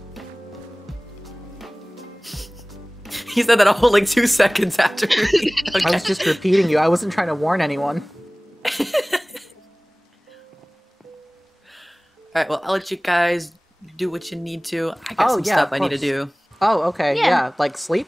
He said that all like two seconds after me. I was just repeating you. I wasn't trying to warn anyone. Alright, well, I'll let you guys do what you need to. I got Oh, some yeah, stuff I need to do. Oh, okay. Yeah. Yeah, like sleep,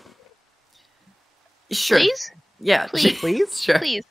Sure. please, Yeah. Please. please. sure. please,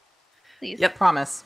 please. Yep. Promise.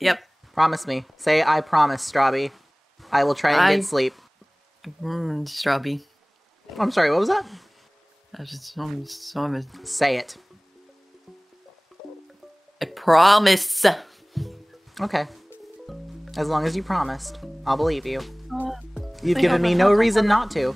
Yep. Promise me. Say I promise, Strawbie. I will try and I- get sleep. Mm, Strawbie. I'm sorry. What was that? I was just, I'm just- I'm- Say it. I promise. Okay. As long as you promised, I'll believe you. Uh, You've Wait, given hold me no reason not to.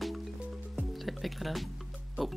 Did I pick that up? Oh.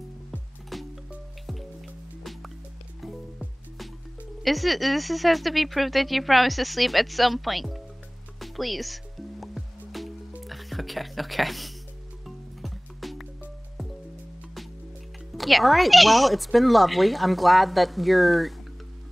This is this is, has to be proof that you promised to sleep at some point. Please. Okay, okay. Yeah. All right. Well, it's been lovely. I'm glad that you're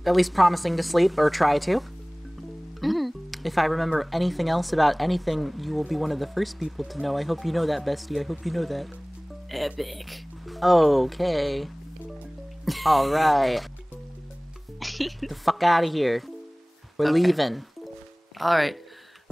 at least promising to sleep or try to. Mhm. If I remember anything else about anything, you will be one of the first people to know. I hope you know that, bestie. I hope you know that. Epic. Okay. All right. the fuck out of here. We're Okay. leaving. Alright.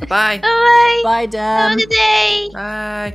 Bye. Bye. Bye, Have a good day. Bye.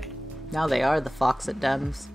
Now they are the fox at Dems.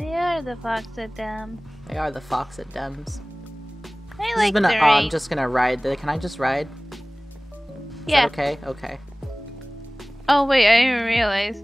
They are the fox at them. They are the fox at Dems. I like been a, the oh, I'm just gonna ride. the- Can I just ride? Is Yeah. that okay. Okay. Oh wait, I didn't realize.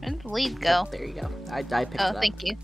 Where'd the lead go? There you go. I, I picked Oh, it up. Oh, thank you.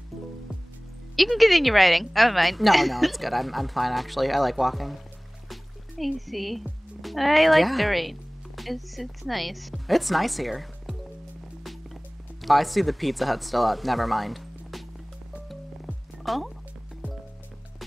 You can continue riding. I don't mind. No, no, it's good. I'm, I'm fine actually. I like walking. I see. I like Yeah. the rain. It's it's nice. It's nice here. Oh, I see the Pizza Hut still up. Never mind. Oh,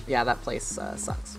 Yeah, that place uh, sucks.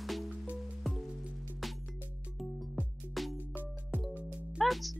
that's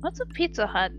what's a Pizza Hut?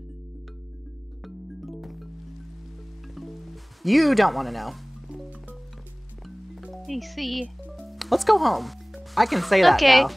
You don't want to know. I see. Let's go home. I can say that Okay. now.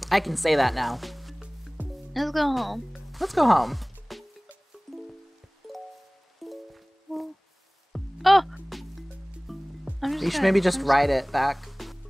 I can say that now. Let's go home. Let's go home. Oh, oh. I'm just You should maybe just ride it back.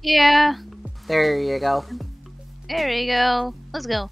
Yeah, There you go. there you go. Let's go.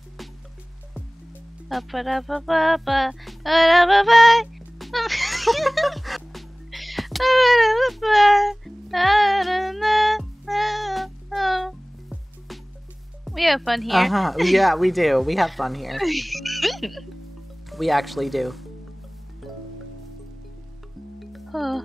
We have fun here. Uh huh. Yeah, we do. We have fun here. We actually do. Oh.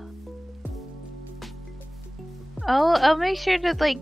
I'll I'll make sure to like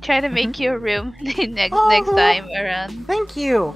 try to make you a room next Oh. next time around. Thank you.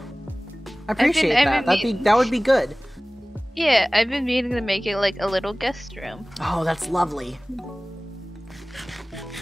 I appreciate I've that. That'd be that would be good. Yeah, I've been meaning to make it like a little guest room, Oh, that's lovely.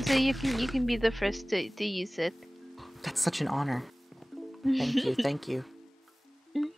so you can you can be the first to to use it. That's such an honor. Thank you, thank you. hmm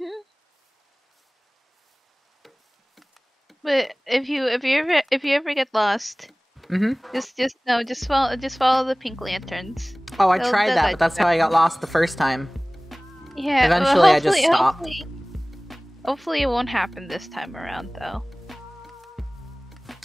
But if you if you ever if you ever get lost, Mm-hmm. just just no, just follow just follow the pink lanterns. Oh, I They'll- tried they'll that, but that's how I got lost the first time. Yeah. well, Eventually, I just stopped. Hopefully, hopefully it won't happen this time around, though.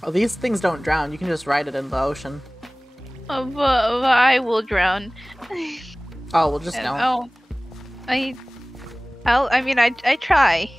Oh, these things don't drown. You can just ride it in the ocean. Uh, but, but I will drown. Oh, well, just don't. Oh, I, I'll. I mean, I I try.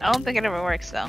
I don't think it ever works though.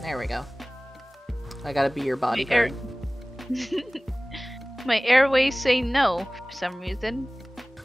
There we go. I gotta be your My air- bodyguard. My airways say no for some reason.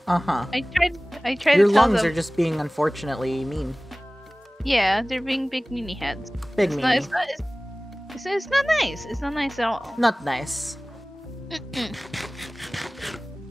Uh huh. I tried. I tried Your to tell lungs them. are just being unfortunately mean. Yeah, they're being big meanie heads. Big It's mean. not, it's, not, it's, it's not nice. It's not nice at all. Not nice.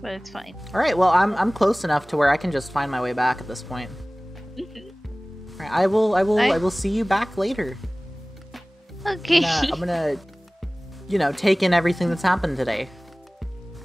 But it's fine. All right. Well, I'm I'm close enough to where I can just find my way back at this point. Mm-hmm. All right, I will I will I, I- will see you back later. Okay. I'm gonna, I'm gonna, you know, take in everything that's happened today.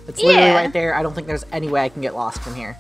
It's literally Yeah. right there. I don't think there's any way I can get lost from here.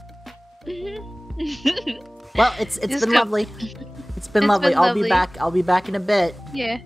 Mm-hmm. Well, it's it's Just been go- lovely. It's been It's lovely. been I'll lovely. be back. I'll be back in a bit. yeah.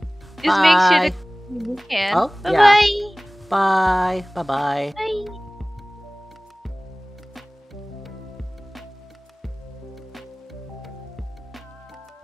Just make sure to you can. Oh, bye yeah. bye. Bye. Bye. Bye. Bye.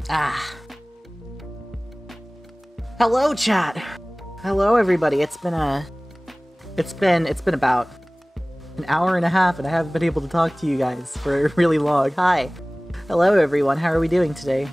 Ah. Hello, chat. Hello, everybody. It's been a, it's been it's been about an hour and a half, and I haven't been able to talk to you guys for really long. Hi. Hello, everyone. How are we doing today?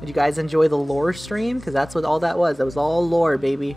Did you guys enjoy the lore stream? Because that's what all that was. That was all lore, baby.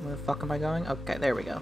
Where the fuck am I going? Okay, there we go.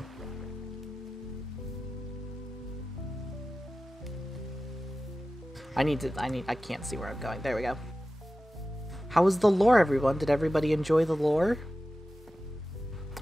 I need to. I need. I can't see where I'm going. There we go. How was the lore, everyone? Did everybody enjoy the lore?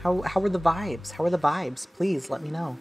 How How were the vibes? How were the vibes? Please let me know.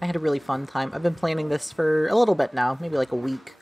I had a really fun time. I've been planning this for a little bit now, maybe like a week,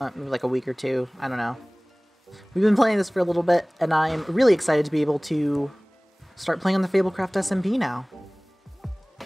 uh, maybe like a week or two. I don't know. We've been playing this for a little bit, and I'm really excited to be able to start playing on the Fablecraft SMP now.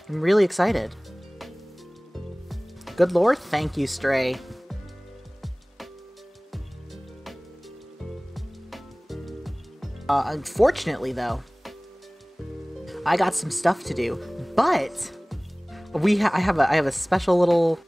I'm really excited. Good lord, thank you, Stray. Uh, unfortunately, though, I got some stuff to do, but we ha- I have a I have a special little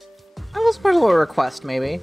I have a special little request maybe.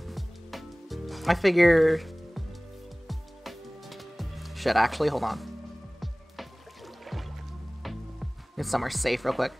I figure shit actually hold on. Get somewhere safe real quick.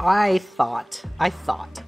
I thought I thought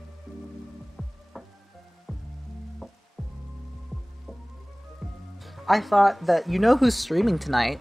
I thought that you know who's streaming tonight?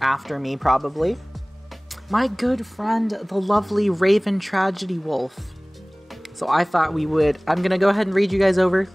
After me, probably. My good friend, the lovely Raven Tragedy Wolf. So I thought we would. I'm gonna go ahead and read you guys over.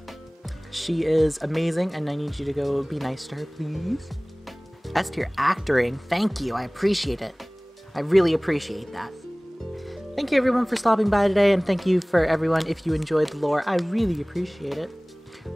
She is amazing, and I need you to go be nice to her, please. S tier actoring. Thank you. I appreciate it. I really appreciate that. Thank you everyone for stopping by today, and thank you for everyone if you enjoyed the lore. I really appreciate it.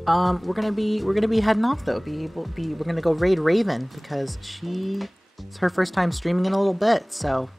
Um, we're gonna be we're gonna be heading off though. Be able be we're gonna go raid Raven because she it's her first time streaming in a little bit. So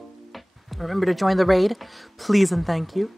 remember to join the raid, please and thank you.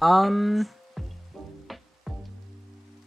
Um.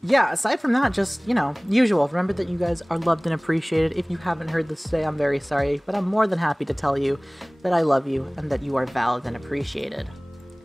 Yeah, aside from that, just, you know, usual. Remember that you guys are loved and appreciated. If you haven't heard this today, I'm very sorry, but I'm more than happy to tell you that I love you and that you are valid and appreciated.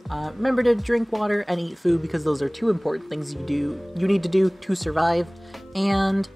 Uh, remember to drink water and eat food because those are two important things you do you need to do to survive. And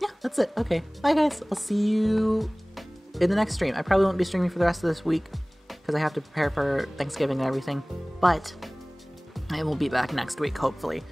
yeah, that's it. Okay, bye guys. I'll see you in the next stream. I probably won't be streaming for the rest of this week because I have to prepare for Thanksgiving and everything. But I will be back next week, hopefully.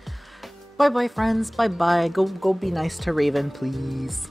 Bye bye, friends. Bye bye. Go go be nice to Raven, please.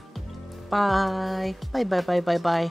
Bye. Bye bye bye bye bye.